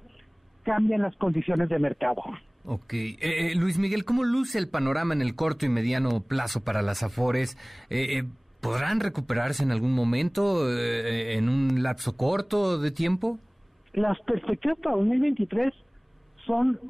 cambian las condiciones de mercado. Ok. Eh, eh, Luis Miguel, ¿cómo luce el panorama en el corto y mediano plazo para las Afores? Eh, ¿Podrán recuperarse en algún momento, en un lapso corto de tiempo? Las perspectivas para 2023 son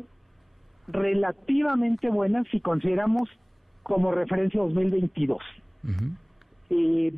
relativamente buenas si consideramos como referencia 2022.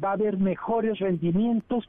va a haber mejores rendimientos,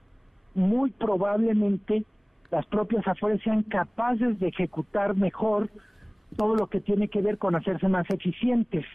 muy probablemente las propias Afores sean capaces de ejecutar mejor todo lo que tiene que ver con hacerse más eficientes.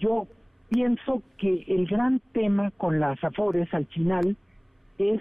Yo pienso que el gran tema con las Afores al final es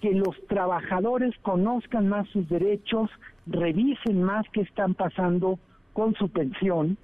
que los trabajadores conozcan más sus derechos, revisen más qué están pasando con su pensión,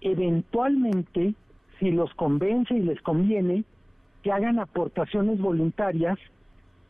eventualmente, si los convence y les conviene, que hagan aportaciones voluntarias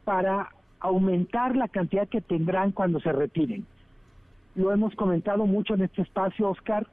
para aumentar la cantidad que tendrán cuando se retiren lo hemos comentado mucho en este espacio, Oscar,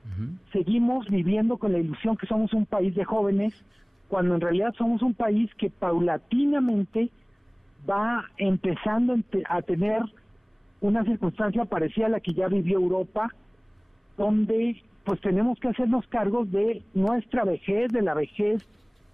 seguimos viviendo con la ilusión que somos un país de jóvenes, cuando en realidad somos un país que paulatinamente va empezando a tener una circunstancia parecida a la que ya vivió Europa, donde pues tenemos que hacernos cargos de nuestra vejez, de la vejez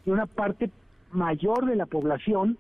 de una parte mayor de la población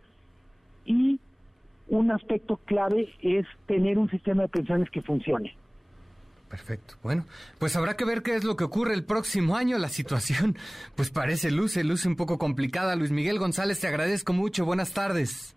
y un aspecto clave es tener un sistema de pensiones que funcione. Perfecto. Bueno, pues habrá que ver qué es lo que ocurre el próximo año. La situación, pues parece luce, luce un poco complicada. Luis Miguel González, te agradezco mucho. Buenas tardes.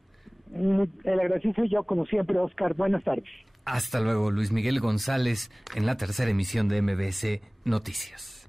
Mm, el agradecido soy yo, como siempre, Oscar. Buenas tardes. Hasta luego, Luis Miguel González, en la tercera emisión de MBC Noticias.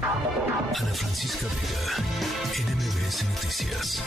Ana Francisca Vega, en MBS Noticias.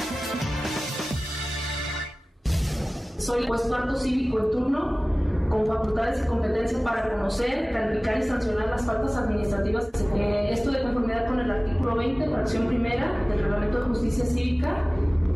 Soy juez cuarto cívico en turno con facultades y competencias para conocer, calificar y sancionar las faltas administrativas. Eh, esto de conformidad con el artículo 20, fracción primera del Reglamento de Justicia Cívica.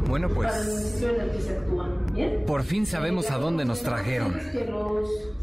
Bueno, pues. Para el municipio en el que se actúa. ¿Bien? Por fin sabemos a dónde nos trajeron.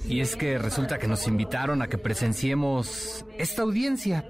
Y es que resulta que nos invitaron a que presenciemos esta audiencia.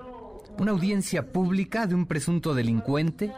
Una audiencia pública de un presunto delincuente.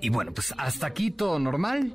Y bueno, pues hasta aquí todo normal.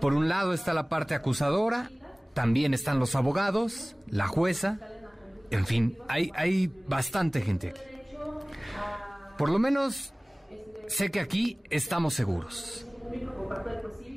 Por un lado está la parte acusadora también están los abogados, la jueza, en fin, hay, hay bastante gente aquí. Por lo menos sé que aquí estamos seguros.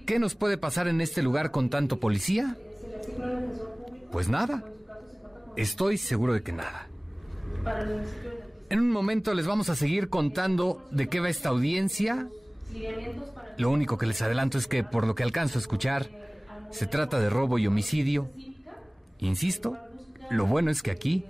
¿Qué nos puede pasar en este lugar con tanto policía? Pues nada. Estoy seguro de que nada. En un momento les vamos a seguir contando de qué va esta audiencia. Lo único que les adelanto es que por lo que alcanzo a escuchar, se trata de robo y homicidio. Insisto, lo bueno es que aquí,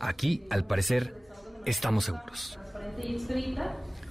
aquí al parecer, estamos seguros.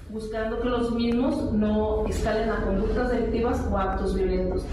Buscando que los mismos no escalen a conductas delictivas o actos violentos.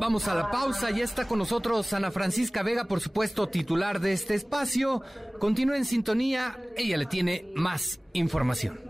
Vamos a la pausa, ya está con nosotros Ana Francisca Vega, por supuesto, titular de este espacio. Continúa en sintonía, ella le tiene más información.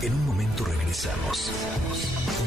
En un momento regresamos.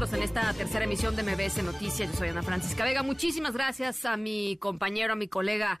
En esta tercera emisión de MBS Noticias. Yo soy Ana Francisca Vega. Muchísimas gracias a mi compañero, a mi colega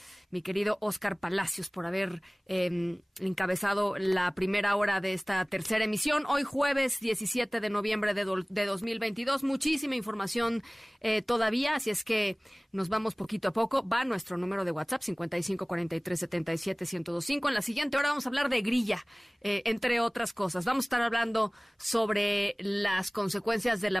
mi querido Oscar Palacios, por haber em, encabezado la primera hora de esta tercera emisión. Hoy jueves 17 de noviembre de, de 2022. Muchísima información eh, todavía, así es que nos vamos poquito a poco. Va nuestro número de WhatsApp 55 43 77 1025. En la siguiente hora vamos a hablar de grilla, eh, entre otras cosas. Vamos a estar hablando sobre las consecuencias de la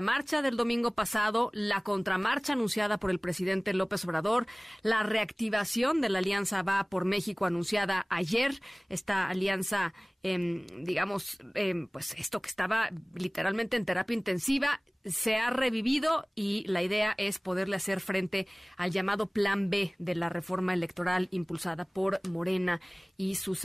marcha del domingo pasado, la contramarcha anunciada por el presidente López Obrador, la reactivación de la Alianza Va por México anunciada ayer, esta alianza Em, digamos, em, pues esto que estaba literalmente en terapia intensiva se ha revivido y la idea es poderle hacer frente al llamado Plan B de la reforma electoral impulsada por Morena y sus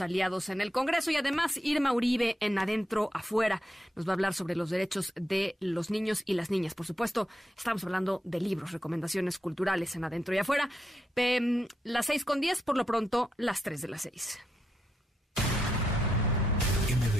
aliados en el Congreso. Y además, Irma Uribe en Adentro Afuera nos va a hablar sobre los derechos de los niños y las niñas. Por supuesto, estamos hablando de libros, recomendaciones culturales en Adentro y Afuera. Em, las seis con diez, por lo pronto, las tres de las seis.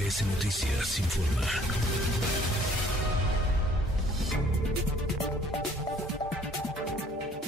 Noticias informa.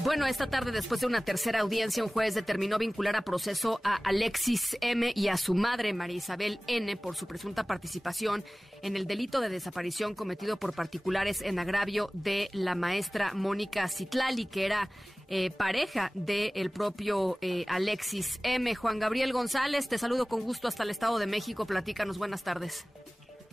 Bueno, esta tarde, después de una tercera audiencia, un juez determinó vincular a proceso a Alexis M. y a su madre, María Isabel N., por su presunta participación en el delito de desaparición cometido por particulares en agravio de la maestra Mónica Citlali, que era eh, pareja del propio eh, Alexis M. Juan Gabriel González, te saludo con gusto hasta el Estado de México. Platícanos, buenas tardes.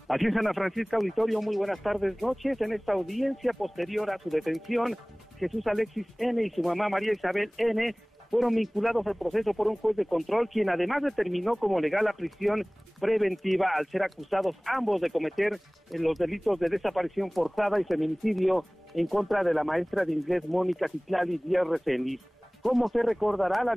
Así es, Ana Francisca Auditorio, muy buenas tardes, noches. En esta audiencia posterior a su detención, Jesús Alexis N. y su mamá María Isabel N fueron vinculados al proceso por un juez de control, quien además determinó como legal la prisión preventiva al ser acusados ambos de cometer los delitos de desaparición forzada y feminicidio en contra de la maestra de inglés Mónica Citlali Díaz Reséndiz. Como se recordará, la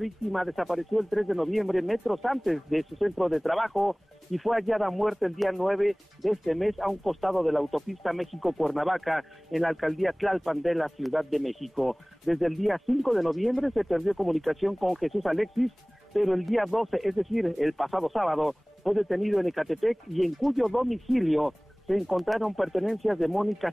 víctima desapareció el 3 de noviembre, metros antes de su centro de trabajo, y fue hallada muerta el día 9 de este mes a un costado de la autopista México-Cuernavaca, en la alcaldía Tlalpan de la Ciudad de México. Desde el día 5 de noviembre se perdió comunicación con Jesús Alexis, pero el día 12, es decir, el pasado sábado, fue detenido en Ecatepec y en cuyo domicilio se encontraron pertenencias de Mónica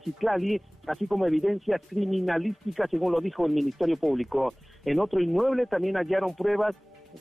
Ciclali, así como evidencias criminalísticas, según lo dijo el Ministerio Público. En otro inmueble también hallaron pruebas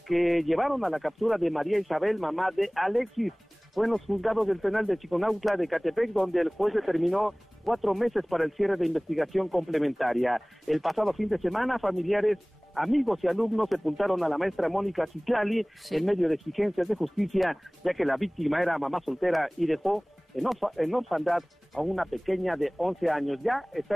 que llevaron a la captura de María Isabel, mamá de Alexis. Fue en los juzgados del penal de Chiconautla de Catepec, donde el juez determinó cuatro meses para el cierre de investigación complementaria. El pasado fin de semana, familiares, amigos y alumnos sepultaron a la maestra Mónica Ciclali en medio de exigencias de justicia, ya que la víctima era mamá soltera y dejó en, orfandad a una pequeña de 11 años. Ya está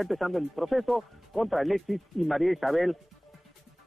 empezando el proceso contra Alexis y María Isabel,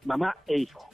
mamá e hijo.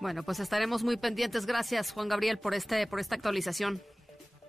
Bueno, pues estaremos muy pendientes. Gracias, Juan Gabriel, por este por esta actualización.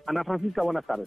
Ana Francisca, buenas tardes.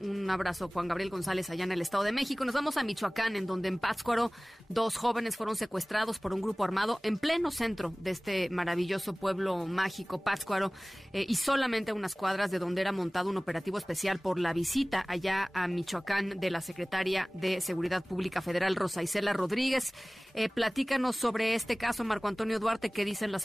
Un, abrazo, Juan Gabriel González, allá en el Estado de México. Nos vamos a Michoacán, en donde en Pátzcuaro dos jóvenes fueron secuestrados por un grupo armado en pleno centro de este maravilloso pueblo mágico, Pátzcuaro, eh, y solamente a unas cuadras de donde era montado un operativo especial por la visita allá a Michoacán de la secretaria de Seguridad Pública Federal, Rosa Isela Rodríguez. Eh, platícanos sobre este caso, Marco Antonio Duarte, ¿qué dicen las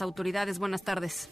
autoridades? Buenas tardes.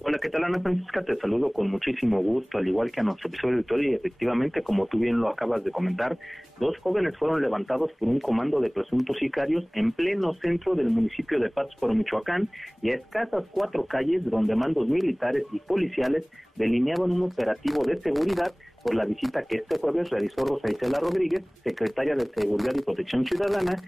Hola, ¿qué tal Ana Francisca? Te saludo con muchísimo gusto, al igual que a nuestro episodio de y efectivamente, como tú bien lo acabas de comentar, dos jóvenes fueron levantados por un comando de presuntos sicarios en pleno centro del municipio de Pátzcuaro, Michoacán, y a escasas cuatro calles donde mandos militares y policiales delineaban un operativo de seguridad por la visita que este jueves realizó Rosa Isela Rodríguez, secretaria de Seguridad y Protección Ciudadana,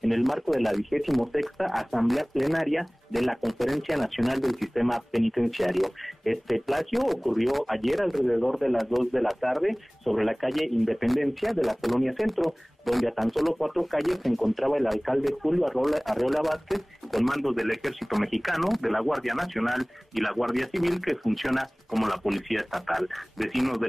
en el marco de la vigésimo sexta Asamblea Plenaria de la Conferencia Nacional del Sistema Penitenciario. Este plagio ocurrió ayer alrededor de las dos de la tarde sobre la calle Independencia de la Colonia Centro, donde a tan solo cuatro calles se encontraba el alcalde Julio Arreola, Vázquez con mandos del Ejército Mexicano, de la Guardia Nacional y la Guardia Civil, que funciona como la Policía Estatal. Vecinos de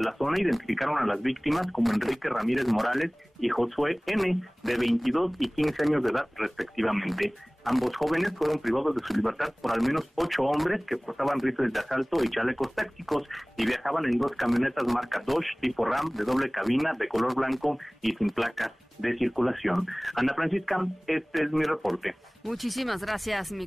la zona identificaron a las víctimas como Enrique Ramírez Morales y Josué N., de 22 y 15 años de edad respectivamente. Ambos jóvenes fueron privados de su libertad por al menos ocho hombres que portaban rifles de asalto y chalecos tácticos y viajaban en dos camionetas marca Dodge tipo Ram de doble cabina de color blanco y sin placas de circulación. Ana Francisca, este es mi reporte. Muchísimas gracias, mi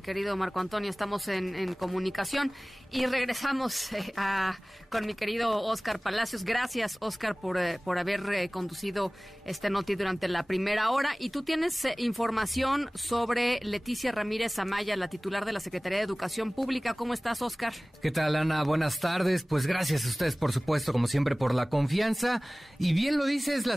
querido Marco Antonio. Estamos en, comunicación y regresamos eh, a, con mi querido Oscar Palacios. Gracias, Oscar, por, eh, por haber eh, conducido este noti durante la primera hora. Y tú tienes información sobre Leticia Ramírez Amaya, la titular de la Secretaría de Educación Pública. ¿Cómo estás, Oscar? ¿Qué tal, Ana? Buenas tardes. Pues gracias a ustedes, por supuesto, como siempre, por la confianza. Y bien lo dices, la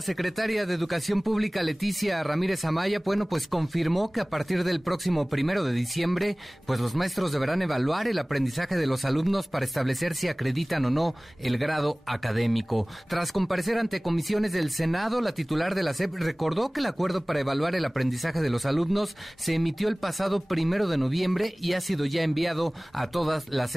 secretaria de Educación Pública, Leticia Ramírez Amaya, bueno, pues confirmó que a partir del primero de diciembre, pues los maestros deberán evaluar el aprendizaje de los alumnos para establecer si acreditan o no el grado académico. Tras comparecer ante comisiones del Senado, la titular de la SEP recordó que el acuerdo para evaluar el aprendizaje de los alumnos se emitió el pasado primero de noviembre y ha sido ya enviado a todas las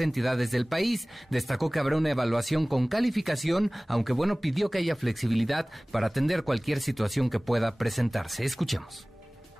entidades del país. Destacó que habrá una evaluación con calificación, aunque bueno, pidió que haya flexibilidad para atender cualquier situación que pueda presentarse. Escuchemos.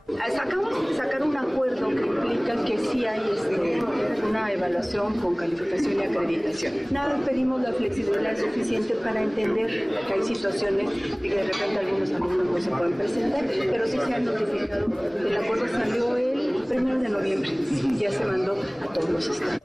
Acabamos de sacar un acuerdo que implica que sí hay este, una evaluación con calificación y acreditación. Nada, pedimos la flexibilidad suficiente para entender que hay situaciones y que de repente algunos alumnos no se pueden presentar, pero sí se han notificado. El acuerdo salió el primero de noviembre y ya se mandó a todos los estados.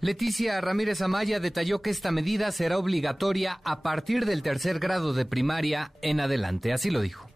Leticia Ramírez Amaya detalló que esta medida será obligatoria a partir del tercer grado de primaria en adelante. Así lo dijo.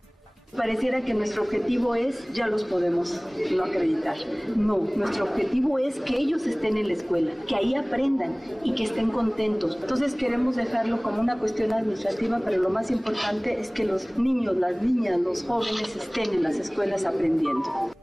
Pareciera que nuestro objetivo es, ya los podemos no acreditar. No, nuestro objetivo es que ellos estén en la escuela, que ahí aprendan y que estén contentos. Entonces queremos dejarlo como una cuestión administrativa, pero lo más importante es que los niños, las niñas, los jóvenes estén en las escuelas aprendiendo.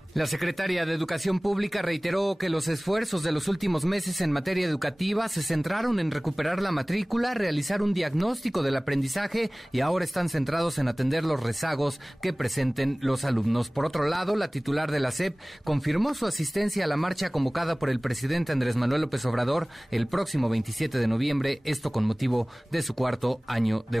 La secretaria de Educación Pública reiteró que los esfuerzos de los últimos meses en materia educativa se centraron en recuperar la matrícula, realizar un diagnóstico del aprendizaje y ahora están centrados en atender los rezagos que presenten los alumnos. Por otro lado, la titular de la SEP confirmó su asistencia a la marcha convocada por el presidente Andrés Manuel López Obrador el próximo 27 de noviembre, esto con motivo de su cuarto año de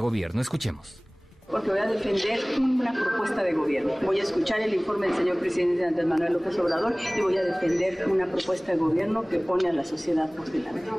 gobierno. Escuchemos porque voy a defender una propuesta de gobierno. Voy a escuchar el informe del señor presidente Andrés Manuel López Obrador y voy a defender una propuesta de gobierno que pone a la sociedad por delante.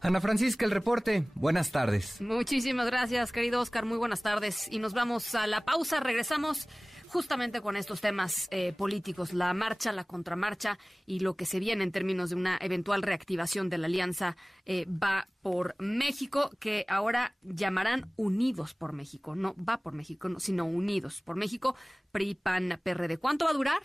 Ana Francisca, el reporte. Buenas tardes. Muchísimas gracias, querido Oscar. Muy buenas tardes. Y nos vamos a la pausa. Regresamos justamente con estos temas eh, políticos, la marcha, la contramarcha y lo que se viene en términos de una eventual reactivación de la alianza eh, va por México, que ahora llamarán Unidos por México. No va por México, sino Unidos por México, PRI, PAN, PRD. ¿Cuánto va a durar?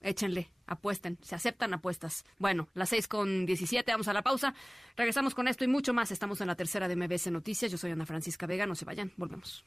Échenle, apuesten, se aceptan apuestas. Bueno, las seis con diecisiete, vamos a la pausa. Regresamos con esto y mucho más. Estamos en la tercera de MBS Noticias. Yo soy Ana Francisca Vega, no se vayan, volvemos.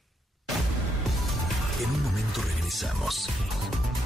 En un momento regresamos.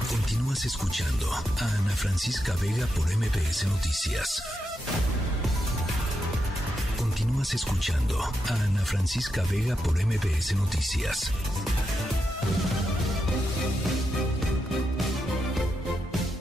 Continúas escuchando a Ana Francisca Vega por MPS Noticias. Continúas escuchando a Ana Francisca Vega por MPS Noticias.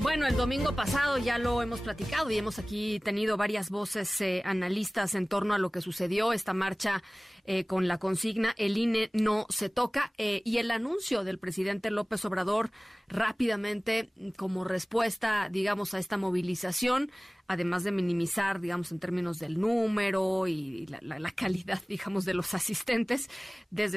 Bueno, el domingo pasado ya lo hemos platicado y hemos aquí tenido varias voces eh, analistas en torno a lo que sucedió, esta marcha eh, con la consigna El INE no se toca eh, y el anuncio del presidente López Obrador rápidamente como respuesta, digamos, a esta movilización además de minimizar, digamos, en términos del número y la, calidad, digamos, de los asistentes, desde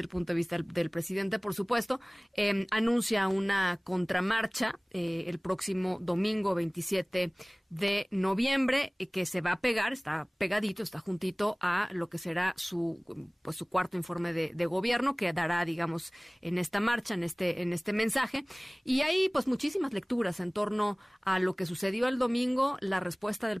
el punto de vista del, presidente, por supuesto, em, anuncia una contramarcha eh, el próximo domingo 27 de noviembre eh, que se va a pegar, está pegadito, está juntito a lo que será su pues su cuarto informe de, gobierno que dará, digamos, en esta marcha, en este en este mensaje y hay pues muchísimas lecturas en torno a lo que sucedió el domingo, la respuesta del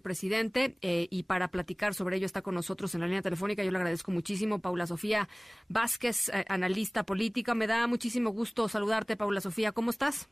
presidente eh, y para platicar sobre ello está con nosotros en la línea telefónica. Yo le agradezco muchísimo, Paula Sofía Vázquez, eh, analista política. Me da muchísimo gusto saludarte, Paula Sofía. ¿Cómo estás?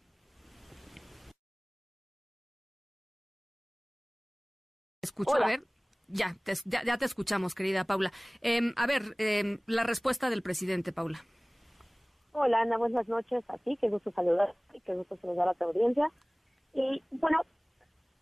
Escucho, a ver. Ya te, ya, te escuchamos, querida Paula. Em, a ver, em, la respuesta del presidente, Paula. Hola, Ana, buenas noches a ti, qué gusto saludar y qué gusto saludar a tu audiencia. Y bueno,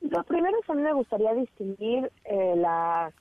lo primero es a mí me gustaría distinguir eh, la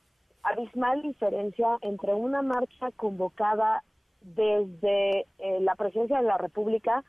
abismal diferencia entre una marcha convocada desde eh, la presidencia de la República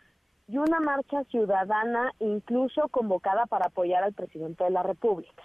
y una marcha ciudadana incluso convocada para apoyar al presidente de la República.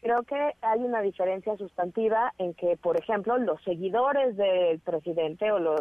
Creo que hay una diferencia sustantiva en que, por ejemplo, los seguidores del presidente o los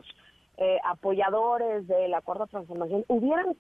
eh, apoyadores del acuerdo de transformación hubieran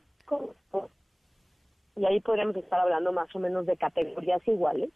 y ahí podríamos estar hablando más o menos de categorías iguales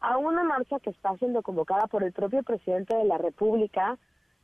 a una marcha que está siendo convocada por el propio presidente de la República,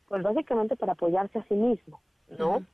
pues básicamente para apoyarse a sí mismo, ¿no?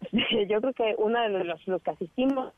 Yo creo que uno de los, los que asistimos,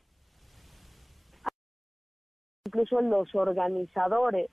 incluso los organizadores,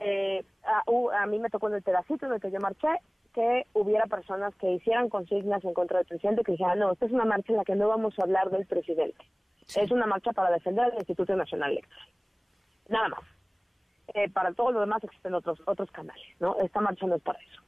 eh, a, a, mí me tocó en el pedacito en el que yo marché, que hubiera personas que hicieran consignas en contra del presidente, que dijeran, no, esta es una marcha en la que no vamos a hablar del presidente. Es una marcha para defender el Instituto Nacional Electoral. Nada más. Eh, para todo lo demás existen otros otros canales, ¿no? Esta marcha no es para eso.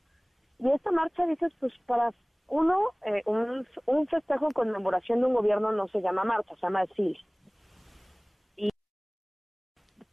Y esta marcha, dices, pues para uno, eh, un, un festejo en conmemoración de un gobierno no se llama marcha, se llama desfile.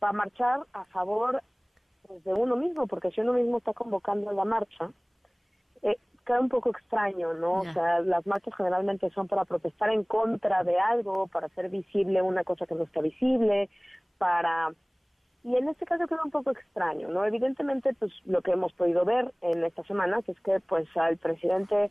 Para marchar a favor pues, de uno mismo, porque si uno mismo está convocando la marcha, eh, queda un poco extraño, ¿no? O sea, las marchas generalmente son para protestar en contra de algo, para hacer visible una cosa que no está visible, para... Y en este caso queda un poco extraño, ¿no? Evidentemente, pues lo que hemos podido ver en estas semanas es que, pues, al presidente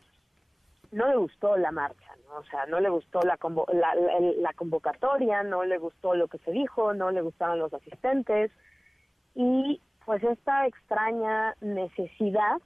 no le gustó la marcha, ¿no? O sea, no le gustó la, la, la convocatoria, no le gustó lo que se dijo, no le gustaban los asistentes y pues esta extraña necesidad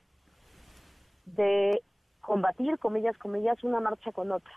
de combatir, comillas, comillas, una marcha con otra.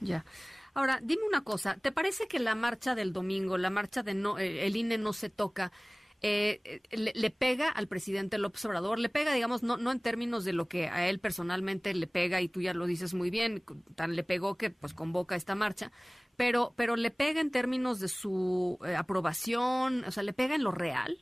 Ya. Ahora, dime una cosa, ¿te parece que la marcha del domingo, la marcha de no, eh, el INE no se toca, eh, eh, le, pega al presidente López Obrador, le pega, digamos, no, no en términos de lo que a él personalmente le pega, y tú ya lo dices muy bien, tan le pegó que pues convoca esta marcha, pero, pero le pega en términos de su aprobación, o sea, le pega en lo real,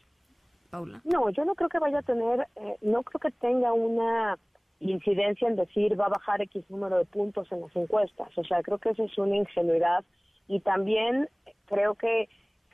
Paula. No, yo no creo que vaya a tener, no creo que tenga una incidencia en decir va a bajar X número de puntos en las encuestas. O sea, creo que eso es una ingenuidad y también creo que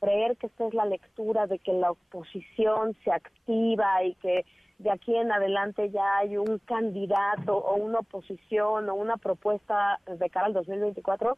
creer que esta es la lectura de que la oposición se activa y que de aquí en adelante ya hay un candidato o una oposición o una propuesta de cara al 2024,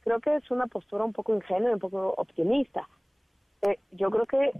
creo que es una postura un poco ingenua y un poco optimista. Eh, yo creo que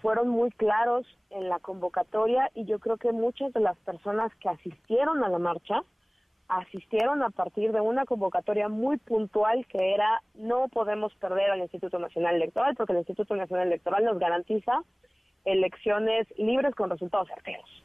fueron muy claros en la convocatoria y yo creo que muchas de las personas que asistieron a la marcha asistieron a partir de una convocatoria muy puntual que era no podemos perder al Instituto Nacional Electoral porque el Instituto Nacional Electoral nos garantiza elecciones libres con resultados certeros.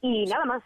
Y nada más.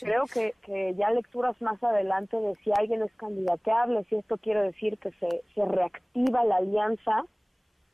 Creo que, que ya lecturas más adelante de si alguien es candidateable, si esto quiere decir que se, se reactiva la alianza,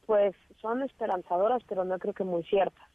pues son esperanzadoras, pero no creo que muy ciertas.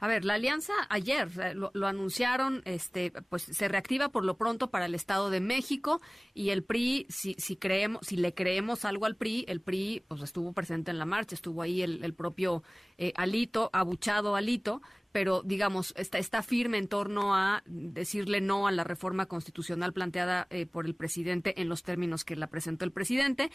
A ver, la alianza ayer eh, lo, anunciaron, este, pues se reactiva por lo pronto para el Estado de México y el PRI, si, si creemos, si le creemos algo al PRI, el PRI pues estuvo presente en la marcha, estuvo ahí el, el propio eh, Alito, abuchado Alito, pero digamos, está, está firme en torno a decirle no a la reforma constitucional planteada eh, por el presidente en los términos que la presentó el presidente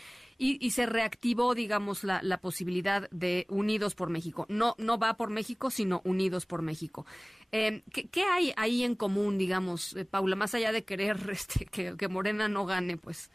y, y se reactivó, digamos, la, la, posibilidad de Unidos por México. No, no va por México, sino Unidos por México. Eh, ¿qué, ¿qué, hay ahí en común, digamos, eh, Paula, más allá de querer este, que, que, Morena no gane, pues?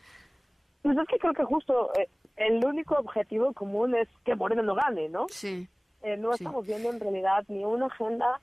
Pues es que creo que justo eh, el único objetivo común es que Morena no gane, ¿no? Sí. Eh, no estamos viendo en realidad ni una agenda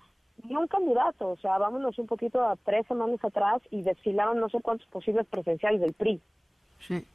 ni un candidato. O sea, vámonos un poquito a tres semanas atrás y desfilaron no sé cuántos posibles presenciales del PRI. Sí.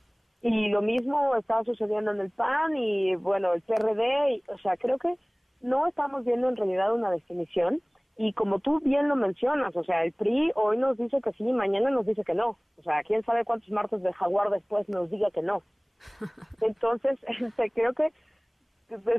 Y lo mismo estaba sucediendo en el PAN y, bueno, el PRD. Y, o sea, creo que no estamos viendo en realidad una definición. Y como tú bien lo mencionas, o sea, el PRI hoy nos dice que sí, mañana nos dice que no. O sea, quién sabe cuántos martes de jaguar después nos diga que no. Entonces, este, creo que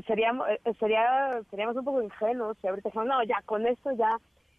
seríamos, sería, seríamos un poco ingenuos si ahorita no, ya con esto ya,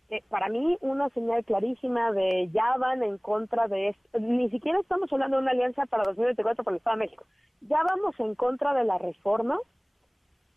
eh, para mí una señal clarísima de ya van en contra de esto, ni siquiera estamos hablando de una alianza para 2024 para el Estado de México, ya vamos en contra de la reforma,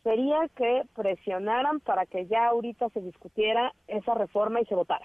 sería que presionaran para que ya ahorita se discutiera esa reforma y se votara.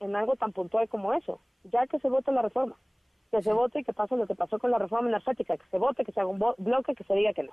En algo tan puntual como eso, ya que se vote la reforma que se vote y que pase lo que pasó con la reforma energética, que se vote, que se haga un bloque, que se diga que no.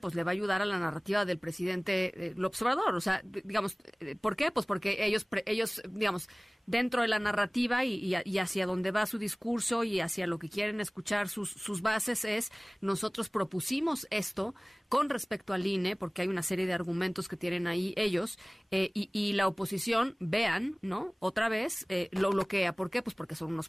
Pues le va a ayudar a la narrativa del presidente eh, López Obrador. O sea, digamos, eh, ¿por qué? Pues porque ellos, ellos, digamos, dentro de la narrativa y, hacia dónde va su discurso y hacia lo que quieren escuchar sus, sus bases es, nosotros propusimos esto con respecto al INE, porque hay una serie de argumentos que tienen ahí ellos, eh, y, la oposición, vean, ¿no? Otra vez eh, lo bloquea. ¿Por qué? Pues porque son unos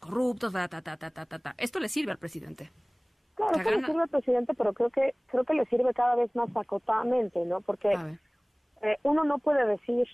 corruptos, ta, ta, ta, ta, ta, ta. Esto le sirve al presidente. Claro, esto le sirve al presidente, pero creo que creo que le sirve cada vez más acotadamente, ¿no? Porque eh, uno no puede decir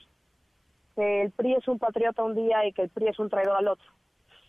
que el PRI es un patriota un día y que el PRI es un traidor al otro.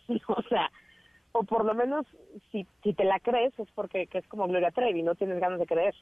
o sea, o por lo menos si, si te la crees es porque que es como Gloria Trevi, no tienes ganas de creer.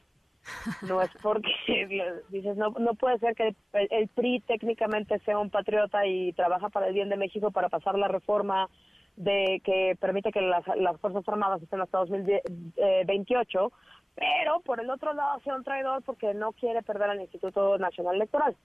No es porque dices, no, no puede ser que el, PRI técnicamente sea un patriota y trabaja para el bien de México para pasar la reforma de que permite que las, las Fuerzas Armadas estén hasta 2028, pero por el otro lado sea un traidor porque no quiere perder al Instituto Nacional Electoral.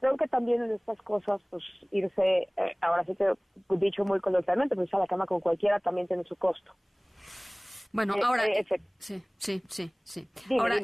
Creo que también en estas cosas, pues irse, eh, ahora sí que dicho muy coloquialmente, pues a la cama con cualquiera también tiene su costo. Bueno, eh, ahora... Eh, sí, sí, sí, sí. ahora,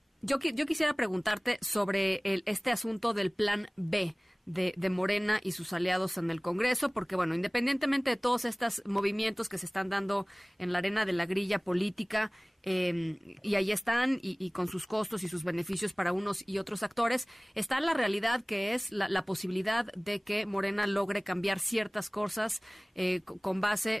Yo, yo, quisiera preguntarte sobre el, este asunto del plan B de, de, Morena y sus aliados en el Congreso, porque bueno, independientemente de todos estos movimientos que se están dando en la arena de la grilla política, Em, y ahí están, y, con sus costos y sus beneficios para unos y otros actores, está la realidad que es la, posibilidad de que Morena logre cambiar ciertas cosas eh, con base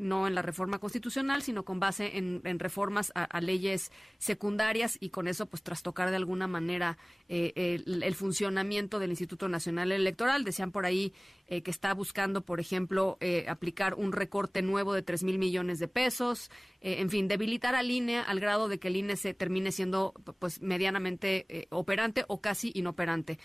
no en la reforma constitucional, sino con base en, reformas a, leyes secundarias y con eso pues trastocar de alguna manera eh, el, funcionamiento del Instituto Nacional Electoral. Decían por ahí eh, que está buscando, por ejemplo, aplicar un recorte nuevo de tres mil millones de pesos, en fin, debilitar al INE al grado de que el INE se termine siendo pues medianamente eh, operante o casi inoperante.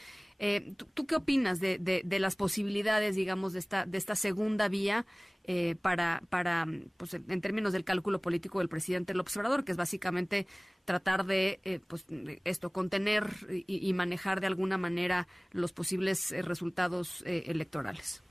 Eh, ¿tú, qué opinas de, de, las posibilidades, digamos, de esta, de esta segunda vía eh, para, para pues, en términos del cálculo político del presidente López Obrador, que es básicamente tratar de, pues, esto, contener y, manejar de alguna manera los posibles resultados electorales?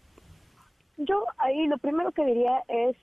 Yo ahí lo primero que diría es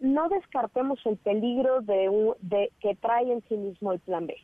no descartemos el peligro de, de que trae en sí mismo el plan B.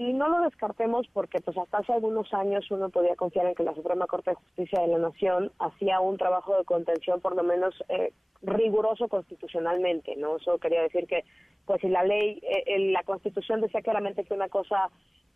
Y no lo descartemos porque pues hasta hace algunos años uno podía confiar en que la Suprema Corte de Justicia de la Nación hacía un trabajo de contención por lo menos eh, riguroso constitucionalmente, ¿no? Eso quería decir que pues si la ley, eh, la Constitución decía claramente que una cosa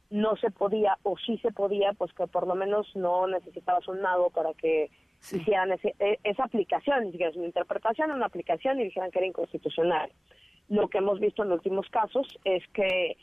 no se podía o sí se podía, pues que por lo menos no necesitabas un nado para que hicieran e, esa aplicación, ni es una interpretación, una aplicación y dijeran que era inconstitucional. Lo que hemos visto en los últimos casos es que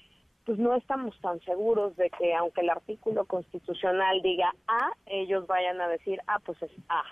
pues no estamos tan seguros de que aunque el artículo constitucional diga A, ellos vayan a decir, ah, pues es A.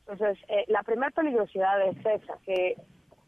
Entonces, eh, la primera peligrosidad es esa, que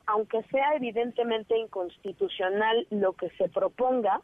aunque sea evidentemente inconstitucional lo que se proponga,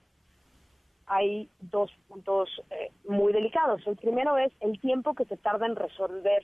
hay dos puntos eh, muy delicados. El primero es el tiempo que se tarda en resolver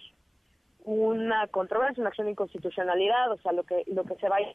una controversia, una acción de inconstitucionalidad, o sea, lo que lo que se vaya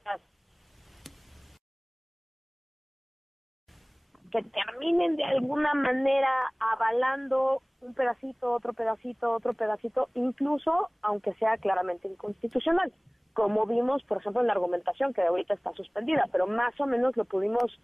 que terminen de alguna manera avalando un pedacito, otro pedacito, otro pedacito, incluso aunque sea claramente inconstitucional, como vimos, por ejemplo, en la argumentación que ahorita está suspendida, pero más o menos lo pudimos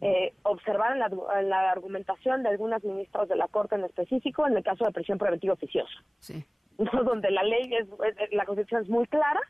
eh, observar en la, argumentación de algunas ministras de la Corte en específico en el caso de prisión preventiva oficiosa, sí. donde la ley, es, la Constitución es muy clara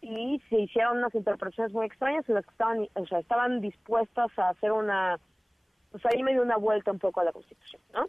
y se hicieron unas interpretaciones muy extrañas en las que estaban, o sea, estaban dispuestas a hacer una, pues ahí me dio una vuelta un poco a la Constitución, ¿no?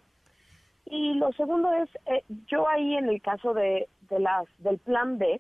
Y lo segundo es, eh, yo ahí en el caso de, de las del plan B,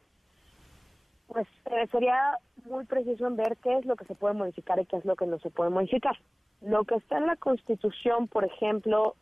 pues eh, sería muy preciso en ver qué es lo que se puede modificar y qué es lo que no se puede modificar. Lo que está en la Constitución, por ejemplo,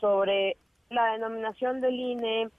sobre la denominación del INE,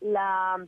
la,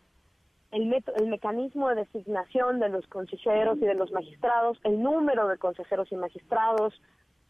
el, el mecanismo de designación de los consejeros y de los magistrados, el número de consejeros y magistrados,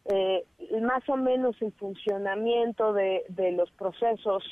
eh, más o menos el funcionamiento de, de los procesos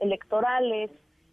electorales,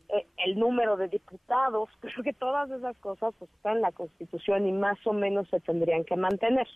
eh, el número de diputados, creo que todas esas cosas pues, están en la Constitución y más o menos se tendrían que mantener.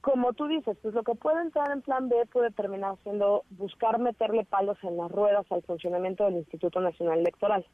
Como tú dices, pues lo que puede entrar en plan B puede terminar siendo buscar meterle palos en las ruedas al funcionamiento del Instituto Nacional Electoral.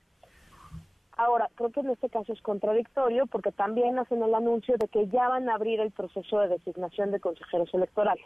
Ahora, creo que en este caso es contradictorio porque también hacen el anuncio de que ya van a abrir el proceso de designación de consejeros electorales.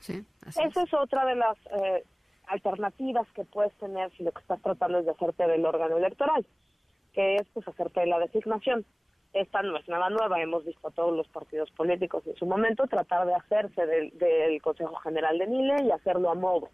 Sí, Esa es. otra de las eh, alternativas que puedes tener si lo que estás tratando es de hacerte del órgano electoral. que es pues acerca de la designación. Esta no es nada nueva, hemos visto a todos los partidos políticos en su momento tratar de hacerse del, del Consejo General de Nile y hacerlo a modo.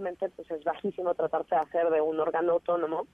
Pues es bajísimo tratarse de hacer de un órgano autónomo,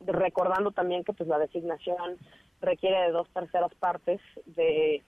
recordando también que pues la designación requiere de dos terceras partes de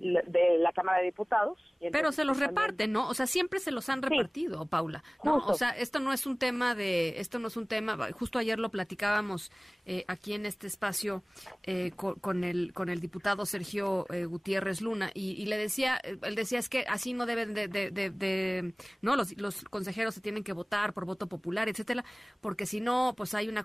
de la Cámara de Diputados. Pero se los reparten, ¿no? O sea, siempre se los han repartido, Paula. ¿no? O sea, esto no es un tema de, esto no es un tema, justo ayer lo platicábamos eh, aquí en este espacio eh, con, el con el diputado Sergio eh, Gutiérrez Luna y, le decía, él decía es que así no deben de, de, no, los, los consejeros se tienen que votar por voto popular, etcétera, porque si no, pues hay una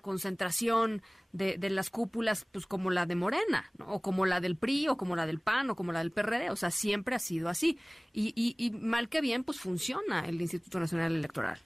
concentración de, las cúpulas, pues como la de Morena, o como la del PRI, o como la del PAN, o como la del PRD, o sea, siempre ha sido así. Y, y, mal que bien, pues funciona el Instituto Nacional Electoral.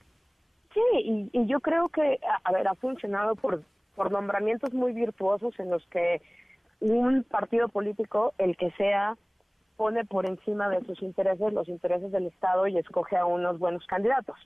Sí, y, yo creo que, a, ver, ha funcionado por, por nombramientos muy virtuosos en los que un partido político, el que sea, pone por encima de sus intereses los intereses del Estado y escoge a unos buenos candidatos.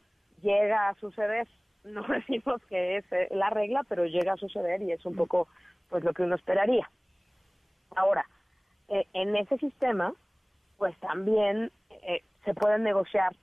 Llega a suceder no decimos que es eh, la regla, pero llega a suceder y es un poco pues lo que uno esperaría. Ahora, eh, en ese sistema, pues también eh, se puede negociar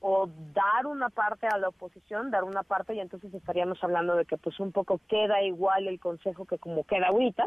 o dar una parte a la oposición, dar una parte y entonces estaríamos hablando de que pues un poco queda igual el consejo que como queda ahorita,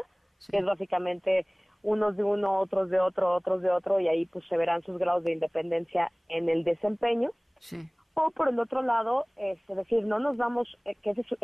que es básicamente unos de uno, otros de otro, otros de otro y ahí pues se verán sus grados de independencia en el desempeño. Sí. O por el otro lado, es este, decir, no nos vamos, eh, que eso,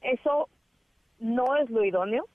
eso no es lo idóneo,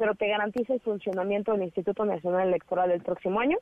pero te garantiza el funcionamiento del Instituto Nacional Electoral el próximo año,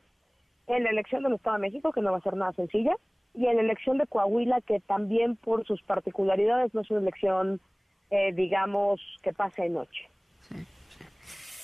en la elección del Estado de México, que no va a ser nada sencilla, y en la elección de Coahuila, que también por sus particularidades no es una elección, eh, digamos, que pase de noche.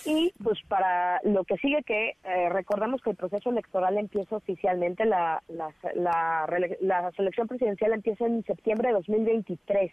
Y pues para lo que sigue que eh, recordamos que el proceso electoral empieza oficialmente, la, la, la, selección presidencial empieza en septiembre de 2023.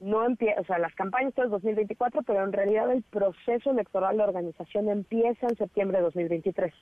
No empieza, o sea, las campañas son en 2024, pero en realidad el proceso electoral, la organización empieza en septiembre de 2023.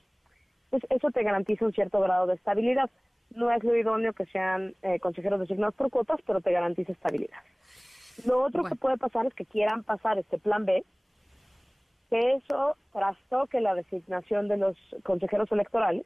Pues eso te garantiza un cierto grado de estabilidad. No es lo idóneo que sean eh, consejeros designados por cuotas, pero te garantiza estabilidad. Lo otro que puede pasar es que quieran pasar este plan B, que eso trastoque la designación de los consejeros electorales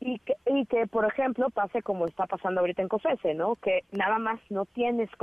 y que, y que, por ejemplo, pase como está pasando ahorita en COFESE, ¿no? Que nada más no tienes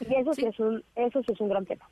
Y eso sí. es un eso sí es un gran tema.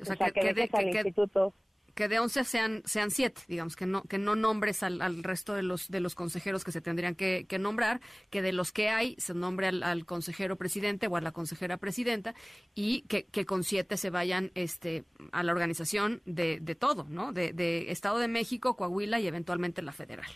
o sea, que, que, instituto que de 11 sean sean 7, digamos, que no que no nombres al, al, resto de los de los consejeros que se tendrían que, nombrar, que de los que hay se nombre al, consejero presidente o a la consejera presidenta y que, que con 7 se vayan este a la organización de, de todo, ¿no? De, de, Estado de México, Coahuila y eventualmente la federal.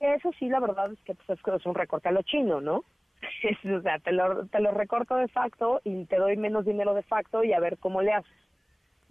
Eso sí, la verdad es que pues, es un recorte a lo chino, ¿no? o sea, te lo, te lo recorto de facto y te doy menos dinero de facto y a ver cómo le haces.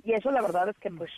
Y eso la verdad es que pues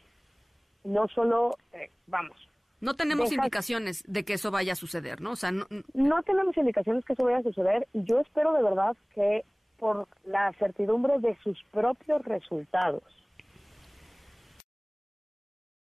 no solo, eh, vamos. No tenemos indicaciones de que eso vaya a suceder, ¿no? O sea, no, no tenemos indicaciones que eso vaya a suceder y yo espero de verdad que por la certidumbre de sus propios resultados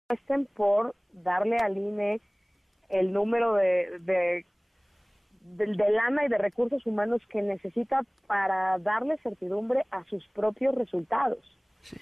estén por darle al INE el número de, de, de, lana y de recursos humanos que necesita para darle certidumbre a sus propios resultados. Sí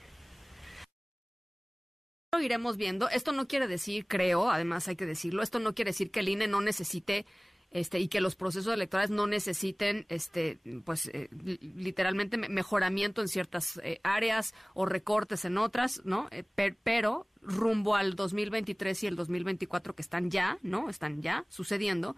iremos viendo. Esto no quiere decir, creo, además hay que decirlo, esto no quiere decir que el INE no necesite este, y que los procesos electorales no necesiten, este, pues, eh, literalmente mejoramiento en ciertas eh, áreas o recortes en otras, ¿no? Eh, pero rumbo al 2023 y el 2024 que están ya, ¿no? Están ya sucediendo.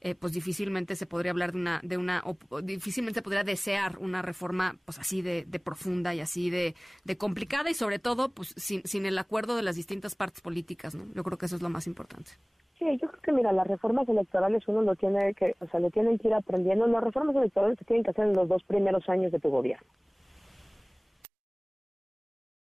Eh, pues difícilmente se podría hablar de una, de una difícilmente se podría desear una reforma pues así de, profunda y así de, complicada y sobre todo pues sin, sin el acuerdo de las distintas partes políticas, ¿no? Yo creo que eso es lo más importante. Sí, yo creo que mira, las reformas electorales uno lo tiene que, o sea, lo tienen que ir aprendiendo. Las reformas electorales se tienen que hacer en los dos primeros años de tu gobierno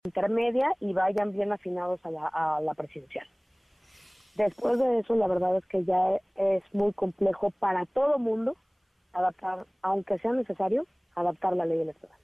intermedia y vayan bien afinados a la, a la presidencial. Después de eso, la verdad es que ya es muy complejo para todo mundo adaptar, aunque sea necesario, adaptar la ley electoral.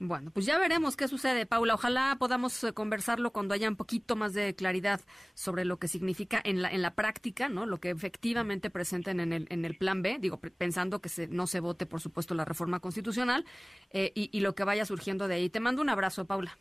Bueno, pues ya veremos qué sucede, Paula. Ojalá podamos eh, conversarlo cuando haya un poquito más de claridad sobre lo que significa en la, en la práctica, ¿no? Lo que efectivamente presenten en el, en el plan B, digo, pensando que se, no se vote, por supuesto, la reforma constitucional eh, y, y lo que vaya surgiendo de ahí. Te mando un abrazo, Paula.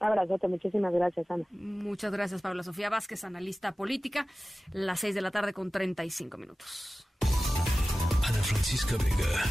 Abrazote, muchísimas gracias, Ana. Muchas gracias, Paula Sofía Vázquez, analista política, las seis de la tarde con 35 minutos. Ana Francisca Vega,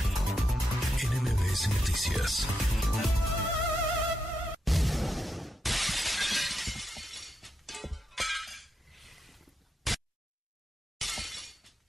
NMBS Noticias.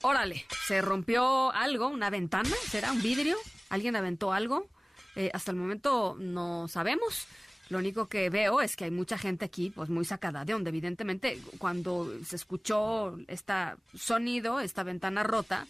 Órale, se rompió algo, una ventana, ¿será un vidrio? ¿Alguien aventó algo? Eh, hasta el momento no sabemos. Lo único que veo es que hay mucha gente aquí, pues muy sacada de donde evidentemente cuando se escuchó este sonido, esta ventana rota,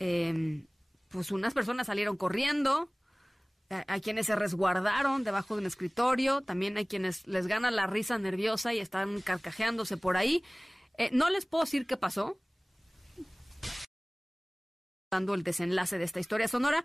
eh, pues unas personas salieron corriendo, hay quienes se resguardaron debajo de un escritorio, también hay quienes les gana la risa nerviosa y están carcajeándose por ahí. Eh, no les puedo decir qué pasó, dando el desenlace de esta historia sonora.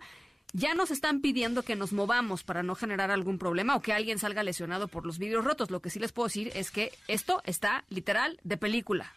Ya nos están pidiendo que nos movamos para no generar algún problema o que alguien salga lesionado por los vidrios rotos. Lo que sí les puedo decir es que esto está literal de película.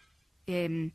Eh,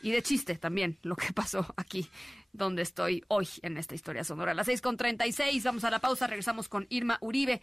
y de chiste también lo que pasó aquí donde estoy hoy en esta historia sonora. A las 6.36, vamos a la pausa, regresamos con Irma Uribe.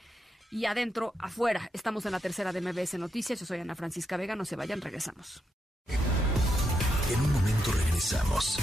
Y adentro, afuera, estamos en la tercera de MBS Noticias. Yo soy Ana Francisca Vega, no se vayan, regresamos. En un momento regresamos.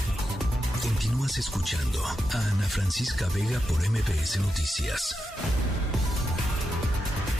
Continúas escuchando a Ana Francisca Vega por MBS Noticias.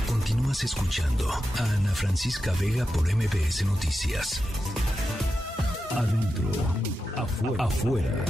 Continúas escuchando a Ana Francisca Vega por MBS Noticias. Adentro, afuera. afuera.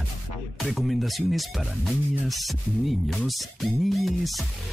Recomendaciones para niñas, niños, niñes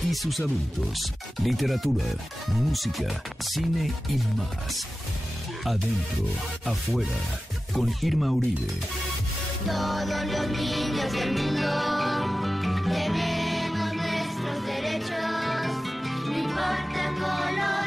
y sus adultos. Literatura, música, cine y más. Adentro, afuera. Con Irma Uribe. Todos los niños del mundo tenemos nuestros derechos. No importa color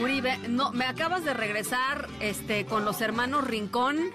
Uribe, no, me acabas de regresar este, con los hermanos Rincón.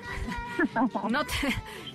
No te,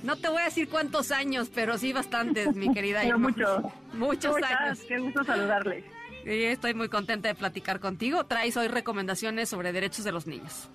no te voy a decir cuántos años, pero sí bastantes, mi querida Irma. muchos. Muchos ¿Cómo estás? años. Qué gusto saludarles. Sí, estoy muy contenta de platicar contigo. Traes hoy recomendaciones sobre derechos de los niños.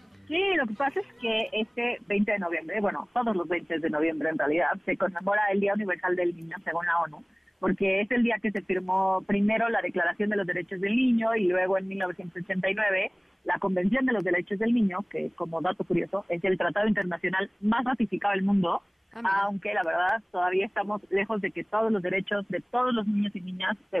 Sí, lo que pasa es que este 20 de noviembre, bueno, todos los 20 de noviembre en realidad, se conmemora el Día Universal del Niño, según la ONU, porque es el día que se firmó primero la Declaración de los Derechos del Niño y luego en 1989 la Convención de los Derechos del Niño, que como dato curioso es el tratado internacional más ratificado del mundo, aunque la verdad todavía estamos lejos de que todos los derechos de todos los niños y niñas se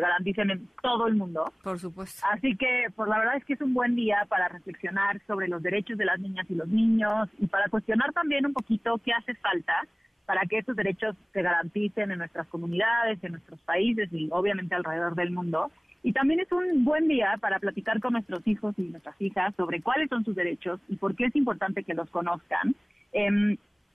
garanticen en todo el mundo. Por supuesto. Así que, pues la verdad es que es un buen día para reflexionar sobre los derechos de las niñas y los niños y para cuestionar también un poquito qué hace falta para que estos derechos se garanticen en nuestras comunidades, en nuestros países y obviamente alrededor del mundo. Y también es un buen día para platicar con nuestros hijos y nuestras hijas sobre cuáles son sus derechos y por qué es importante que los conozcan. Em,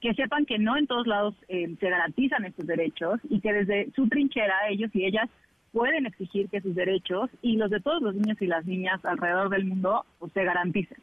que sepan que no en todos lados eh, se garantizan estos derechos y que desde su trinchera ellos y ellas pueden exigir que sus derechos y los de todos los niños y las niñas alrededor del mundo pues, se garanticen.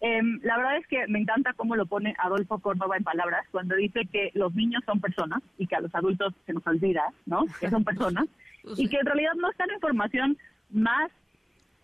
Em, la verdad es que me encanta cómo lo pone Adolfo Córdoba en palabras cuando dice que los niños son personas y que a los adultos se nos olvida, ¿no? Que son personas y que en realidad no están en formación más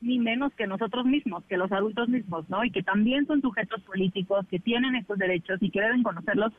ni menos que nosotros mismos, que los adultos mismos, ¿no? Y que también son sujetos políticos, que tienen estos derechos y que deben conocerlos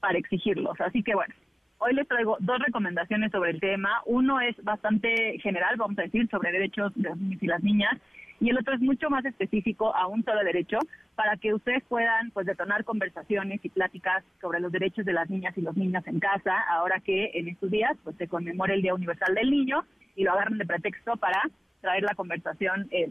para exigirlos. Así que bueno, hoy les traigo dos recomendaciones sobre el tema. Uno es bastante general, vamos a decir, sobre derechos de los niños y las niñas, y el otro es mucho más específico a un solo derecho para que ustedes puedan pues detonar conversaciones y pláticas sobre los derechos de las niñas y los niños en casa, ahora que en estos días pues se conmemora el Día Universal del Niño y lo agarran de pretexto para traer la conversación eh,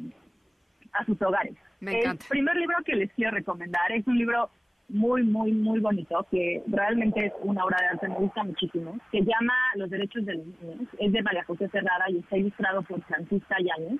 a sus hogares. Me el encanta. primer libro que les quiero recomendar es un libro muy, muy, muy bonito, que realmente es una obra de arte, me gusta muchísimo. Se llama Los Derechos de los Niños, es de María José Ferrara y está ilustrado por Francisca Yáñez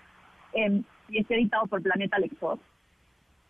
eh, y está editado por Planeta Lector.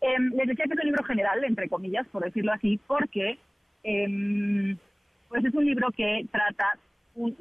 Eh, les decía que es un libro general, entre comillas, por decirlo así, porque em, pues es un libro que trata,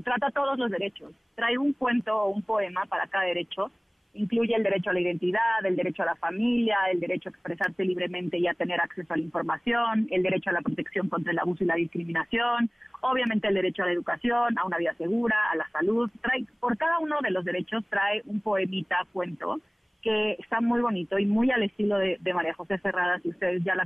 trata todos los derechos. Trae un cuento o un poema para cada derecho. Incluye el derecho a la identidad, el derecho a la familia, el derecho a expresarse libremente y a tener acceso a la información, el derecho a la protección contra el abuso y la discriminación, obviamente el derecho a la educación, a una vida segura, a la salud. Trae, por cada uno de los derechos trae un poemita, cuento, que está muy bonito y muy al estilo de, de María José Ferrada, si ustedes ya la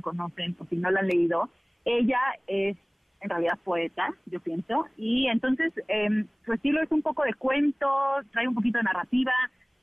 conocen o si no la han leído. Ella es en realidad poeta, yo pienso, y entonces eh, su estilo es un poco de cuento, trae un poquito de narrativa,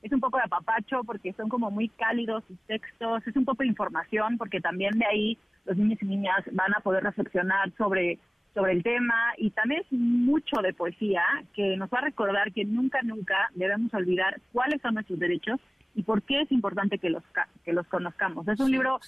es un poco de apapacho porque son como muy cálidos sus textos, es un poco de información porque también de ahí los niños y niñas van a poder reflexionar sobre sobre el tema y también es mucho de poesía que nos va a recordar que nunca, nunca debemos olvidar cuáles son nuestros derechos y por qué es importante que los, que los conozcamos. Es un libro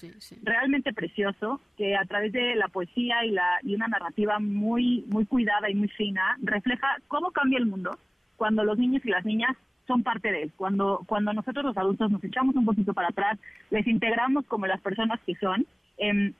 realmente precioso que a través de la poesía y, la, y una narrativa muy, muy cuidada y muy fina refleja cómo cambia el mundo cuando los niños y las niñas son parte de él. Cuando, cuando nosotros los adultos nos echamos un poquito para atrás, les integramos como las personas que son. Eh,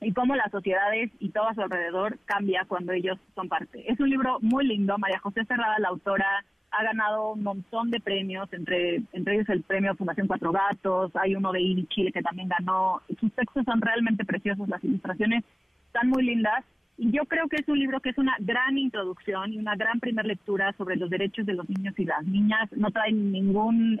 y cómo las sociedades y todo a su alrededor cambia cuando ellos son parte. Es un libro muy lindo. María José Cerrada, la autora, ha ganado un montón de premios, entre, entre ellos el premio Fundación Cuatro Gatos, hay uno de INI Chile que también ganó. Sus textos son realmente preciosos, las ilustraciones están muy lindas. Y yo creo que es un libro que es una gran introducción y una gran primera lectura sobre los derechos de los niños y las niñas. No trae ningún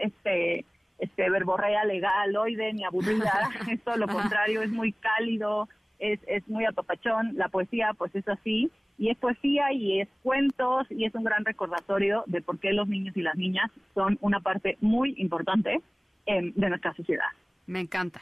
este este verborrea legal, oide ni aburrida, es todo lo contrario, es muy cálido, es, es muy apapachón, la poesía pues es así, y es poesía y es cuentos y es un gran recordatorio de por qué los niños y las niñas son una parte muy importante em, de nuestra sociedad. Me encanta.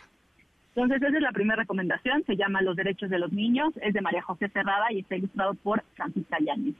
Entonces esa es la primera recomendación, se llama Los Derechos de los Niños, es de María José Cerrada y está ilustrado por Francisca Yáñez.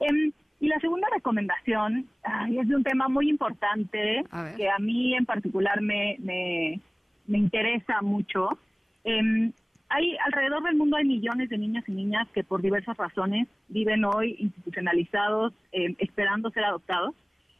Em, y la segunda recomendación es de un tema muy importante que a mí en particular me, me, me interesa mucho. Eh, hay alrededor del mundo hay millones de niños y niñas que por diversas razones viven hoy institucionalizados, eh, esperando ser adoptados.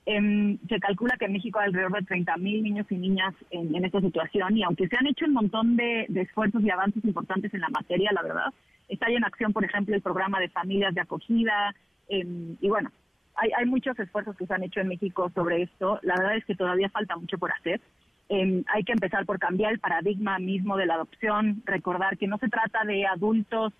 Em, se calcula que en México hay alrededor de 30 mil niños y niñas en, esta situación y aunque se han hecho un montón de, esfuerzos y avances importantes en la materia, la verdad, está ahí en acción, por ejemplo, el programa de familias de acogida em, y bueno, hay, hay muchos esfuerzos que se han hecho en México sobre esto. La verdad es que todavía falta mucho por hacer. Em, hay que empezar por cambiar el paradigma mismo de la adopción, recordar que no se trata de adultos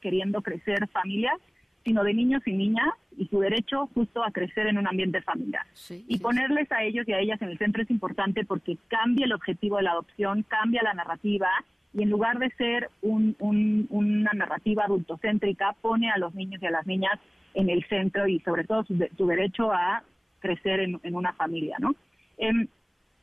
queriendo crecer familias, sino de niños y niñas y su derecho justo a crecer en un ambiente familiar. y ponerles a ellos y a ellas en el centro es importante porque cambia el objetivo de la adopción, cambia la narrativa y en lugar de ser una narrativa adultocéntrica, pone a los niños y a las niñas en el centro y sobre todo su, derecho a crecer en, una familia, ¿no? Em,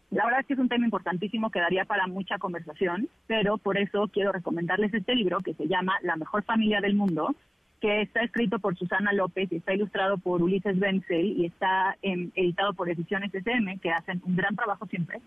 la verdad es que es un tema importantísimo que daría para mucha conversación, pero por eso quiero recomendarles este libro que se llama La mejor familia del mundo, que está escrito por Susana López y está ilustrado por Ulises Benzel y está em, editado por Ediciones SM, que hacen un gran trabajo siempre.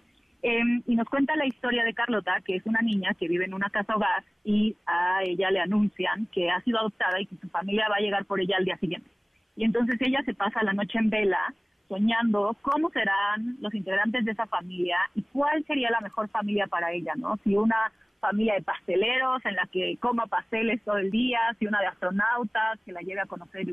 Em, y nos cuenta la historia de Carlota, que es una niña que vive en una casa hogar y a ella le anuncian que ha sido adoptada y que su familia va a llegar por ella al día siguiente. Y entonces ella se pasa la noche en vela soñando cómo serán los integrantes de esa familia y cuál sería la mejor familia para ella, ¿no? Si una familia de pasteleros en la que coma pasteles todo el día, si una de astronautas que la lleve a conocer el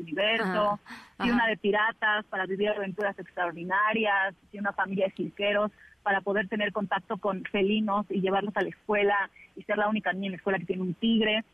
universo, si una de piratas para vivir aventuras extraordinarias, si una familia de cirqueros para poder tener contacto con felinos y llevarlos a la escuela y ser la única niña en la escuela que tiene un tigre.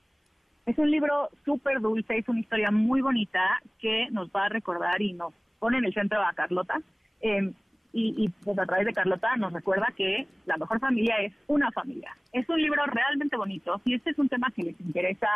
Es un libro súper dulce, es una historia muy bonita que nos va a recordar y nos pone en el centro a Carlota. Em, y, pues a través de Carlota nos recuerda que la mejor familia es una familia. Es un libro realmente bonito. Si este es un tema que les interesa,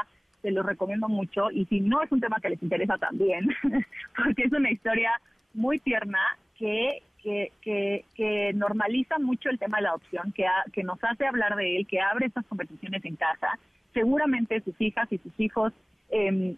se lo recomiendo mucho. Y si no es un tema que les interesa también, porque es una historia muy tierna que, que, que, normaliza mucho el tema de la adopción, que, que nos hace hablar de él, que abre estas conversaciones en casa. Seguramente sus hijas y sus hijos eh,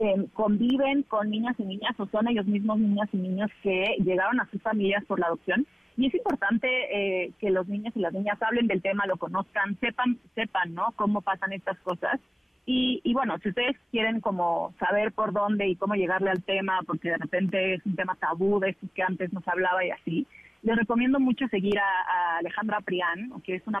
Em, conviven con niñas y niñas o son ellos mismos niñas y niños que llegaron a sus familias por la adopción. Y es importante eh, que los niños y las niñas hablen del tema, lo conozcan, sepan, sepan, ¿no? Cómo pasan estas cosas. Y, y, bueno, si ustedes quieren como saber por dónde y cómo llegarle al tema, porque de repente es un tema tabú de estos que antes nos hablaba y así, Les recomiendo mucho seguir a, a, Alejandra Prián, que es una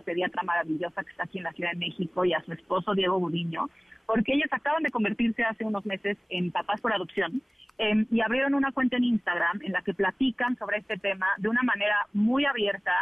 pediatra maravillosa que está aquí en la Ciudad de México, y a su esposo Diego Budiño, porque ellos acaban de convertirse hace unos meses en papás por adopción eh, y abrieron una cuenta en Instagram en la que platican sobre este tema de una manera muy abierta,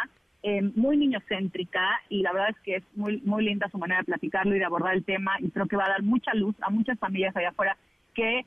eh, muy niñocéntrica y la verdad es que es muy muy linda su manera de platicarlo y de abordar el tema y creo que va a dar mucha luz a muchas familias allá afuera que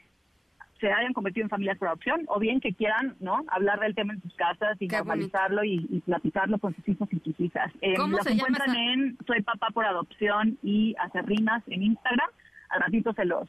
se hayan convertido en familias por adopción o bien que quieran no hablar del tema en sus casas y normalizarlo y, y, platicarlo con sus hijos y sus hijas. Eh, ¿Cómo los se encuentran llama en Soy Papá por Adopción y Hacer Rimas en Instagram. Al ratito se los,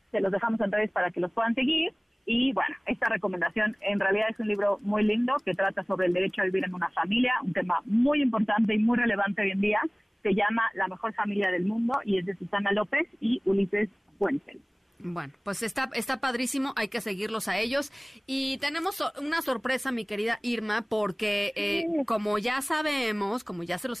se los dejamos en redes para que los puedan seguir. Y bueno, esta recomendación en realidad es un libro muy lindo que trata sobre el derecho a vivir en una familia, un tema muy importante y muy relevante hoy en día. Se llama La mejor familia del mundo y es de Susana López y Ulises Fuentes. Bueno, pues está, está padrísimo, hay que seguirlos a ellos. Y tenemos una sorpresa, mi querida Irma, porque eh, como ya sabemos, como ya se los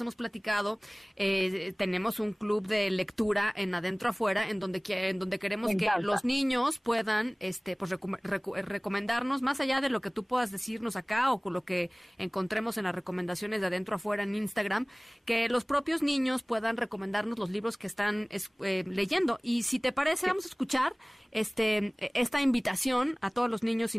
hemos platicado, eh, tenemos un club de lectura en Adentro Afuera, en donde, en donde queremos que los niños puedan este, pues, recu- recu- recomendarnos, más allá de lo que tú puedas decirnos acá o con lo que encontremos en las recomendaciones de Adentro Afuera en Instagram, que los propios niños puedan recomendarnos los libros que están es- eh, leyendo. Y si te parece, vamos a escuchar este esta invitación a todos los niños y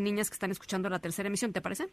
niñas que están escuchando la tercera emisión, ¿te parece?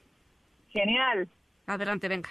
Genial. Adelante, venga.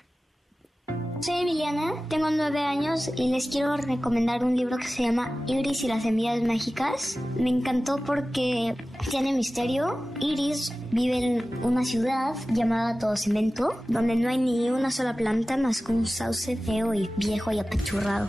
Soy Emiliana, tengo nueve años y les quiero recomendar un libro que se llama Iris y las semillas mágicas. Me encantó porque tiene misterio. Iris vive en una ciudad llamada Todo Cemento, donde no hay ni una sola planta más que un sauce feo y viejo y apachurrado.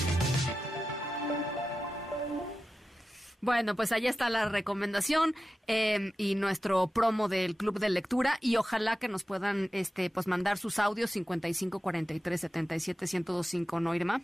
Bueno, pues ahí está la recomendación eh, y nuestro promo del Club de Lectura y ojalá que nos puedan este pues mandar sus audios 55 43 77 1025, ¿no, Irma?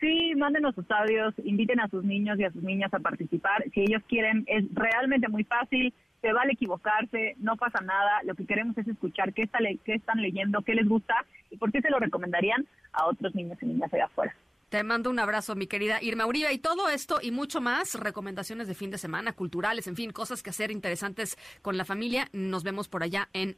Sí, mándenos sus audios, inviten a sus niños y a sus niñas a participar. Si ellos quieren, es realmente muy fácil, se vale equivocarse, no pasa nada. Lo que queremos es escuchar qué, está qué están leyendo, qué les gusta y por qué se lo recomendarían a otros niños y niñas allá afuera. Te mando un abrazo, mi querida Irma Uribe. Y todo esto y mucho más, recomendaciones de fin de semana, culturales, en fin, cosas que hacer interesantes con la familia. Nos vemos por allá en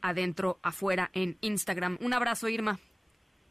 Adentro Afuera en Instagram. Un abrazo, Irma.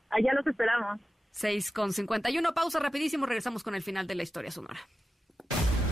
Allá los esperamos. 6 con 51. Pausa rapidísimo. Regresamos con el final de la historia sonora.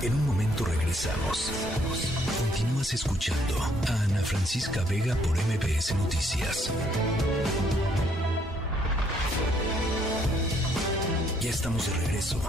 En un momento regresamos. Continúas escuchando a Ana Francisca Vega por MBS Noticias. Ya estamos de regreso.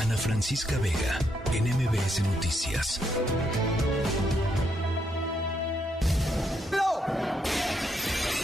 Ana Francisca Vega en MBS Noticias.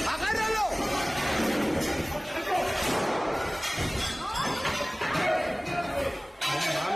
¡Agárralo!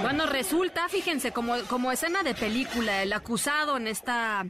Bueno, resulta, fíjense, como, como escena de película, el acusado en esta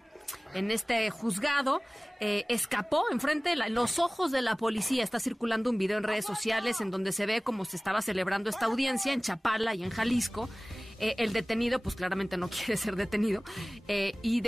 en este juzgado eh, escapó enfrente de los ojos de la policía. Está circulando un video en redes sociales en donde se ve cómo se estaba celebrando esta audiencia en Chapala y en Jalisco. Eh, el detenido, pues claramente no quiere ser detenido, eh, y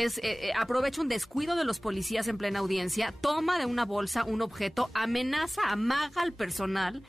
aprovecha un descuido de los policías en plena audiencia, toma de una bolsa un objeto, amenaza, amaga al personal.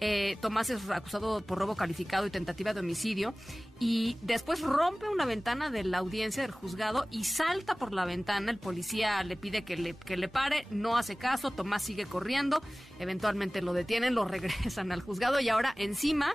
Eh, Tomás es acusado por robo calificado y tentativa de homicidio y después rompe una ventana de la audiencia del juzgado y salta por la ventana. El policía le pide que le, que le pare, no hace caso, Tomás sigue corriendo, eventualmente lo detienen, lo regresan al juzgado y ahora encima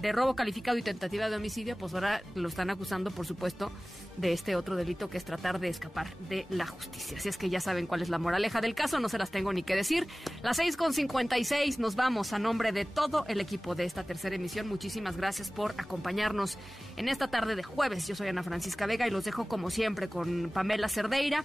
de robo calificado y tentativa de homicidio, pues ahora lo están acusando, por supuesto, de este otro delito que es tratar de escapar de la justicia. Así es que ya saben cuál es la moraleja del caso, no se las tengo ni que decir. Las 6.56 nos vamos a nombre de todo el equipo de esta tercera emisión. Muchísimas gracias por acompañarnos en esta tarde de jueves. Yo soy Ana Francisca Vega y los dejo como siempre con Pamela Cerdeira.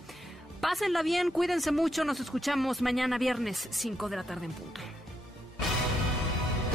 Pásenla bien, cuídense mucho, nos escuchamos mañana viernes 5 de la tarde en punto.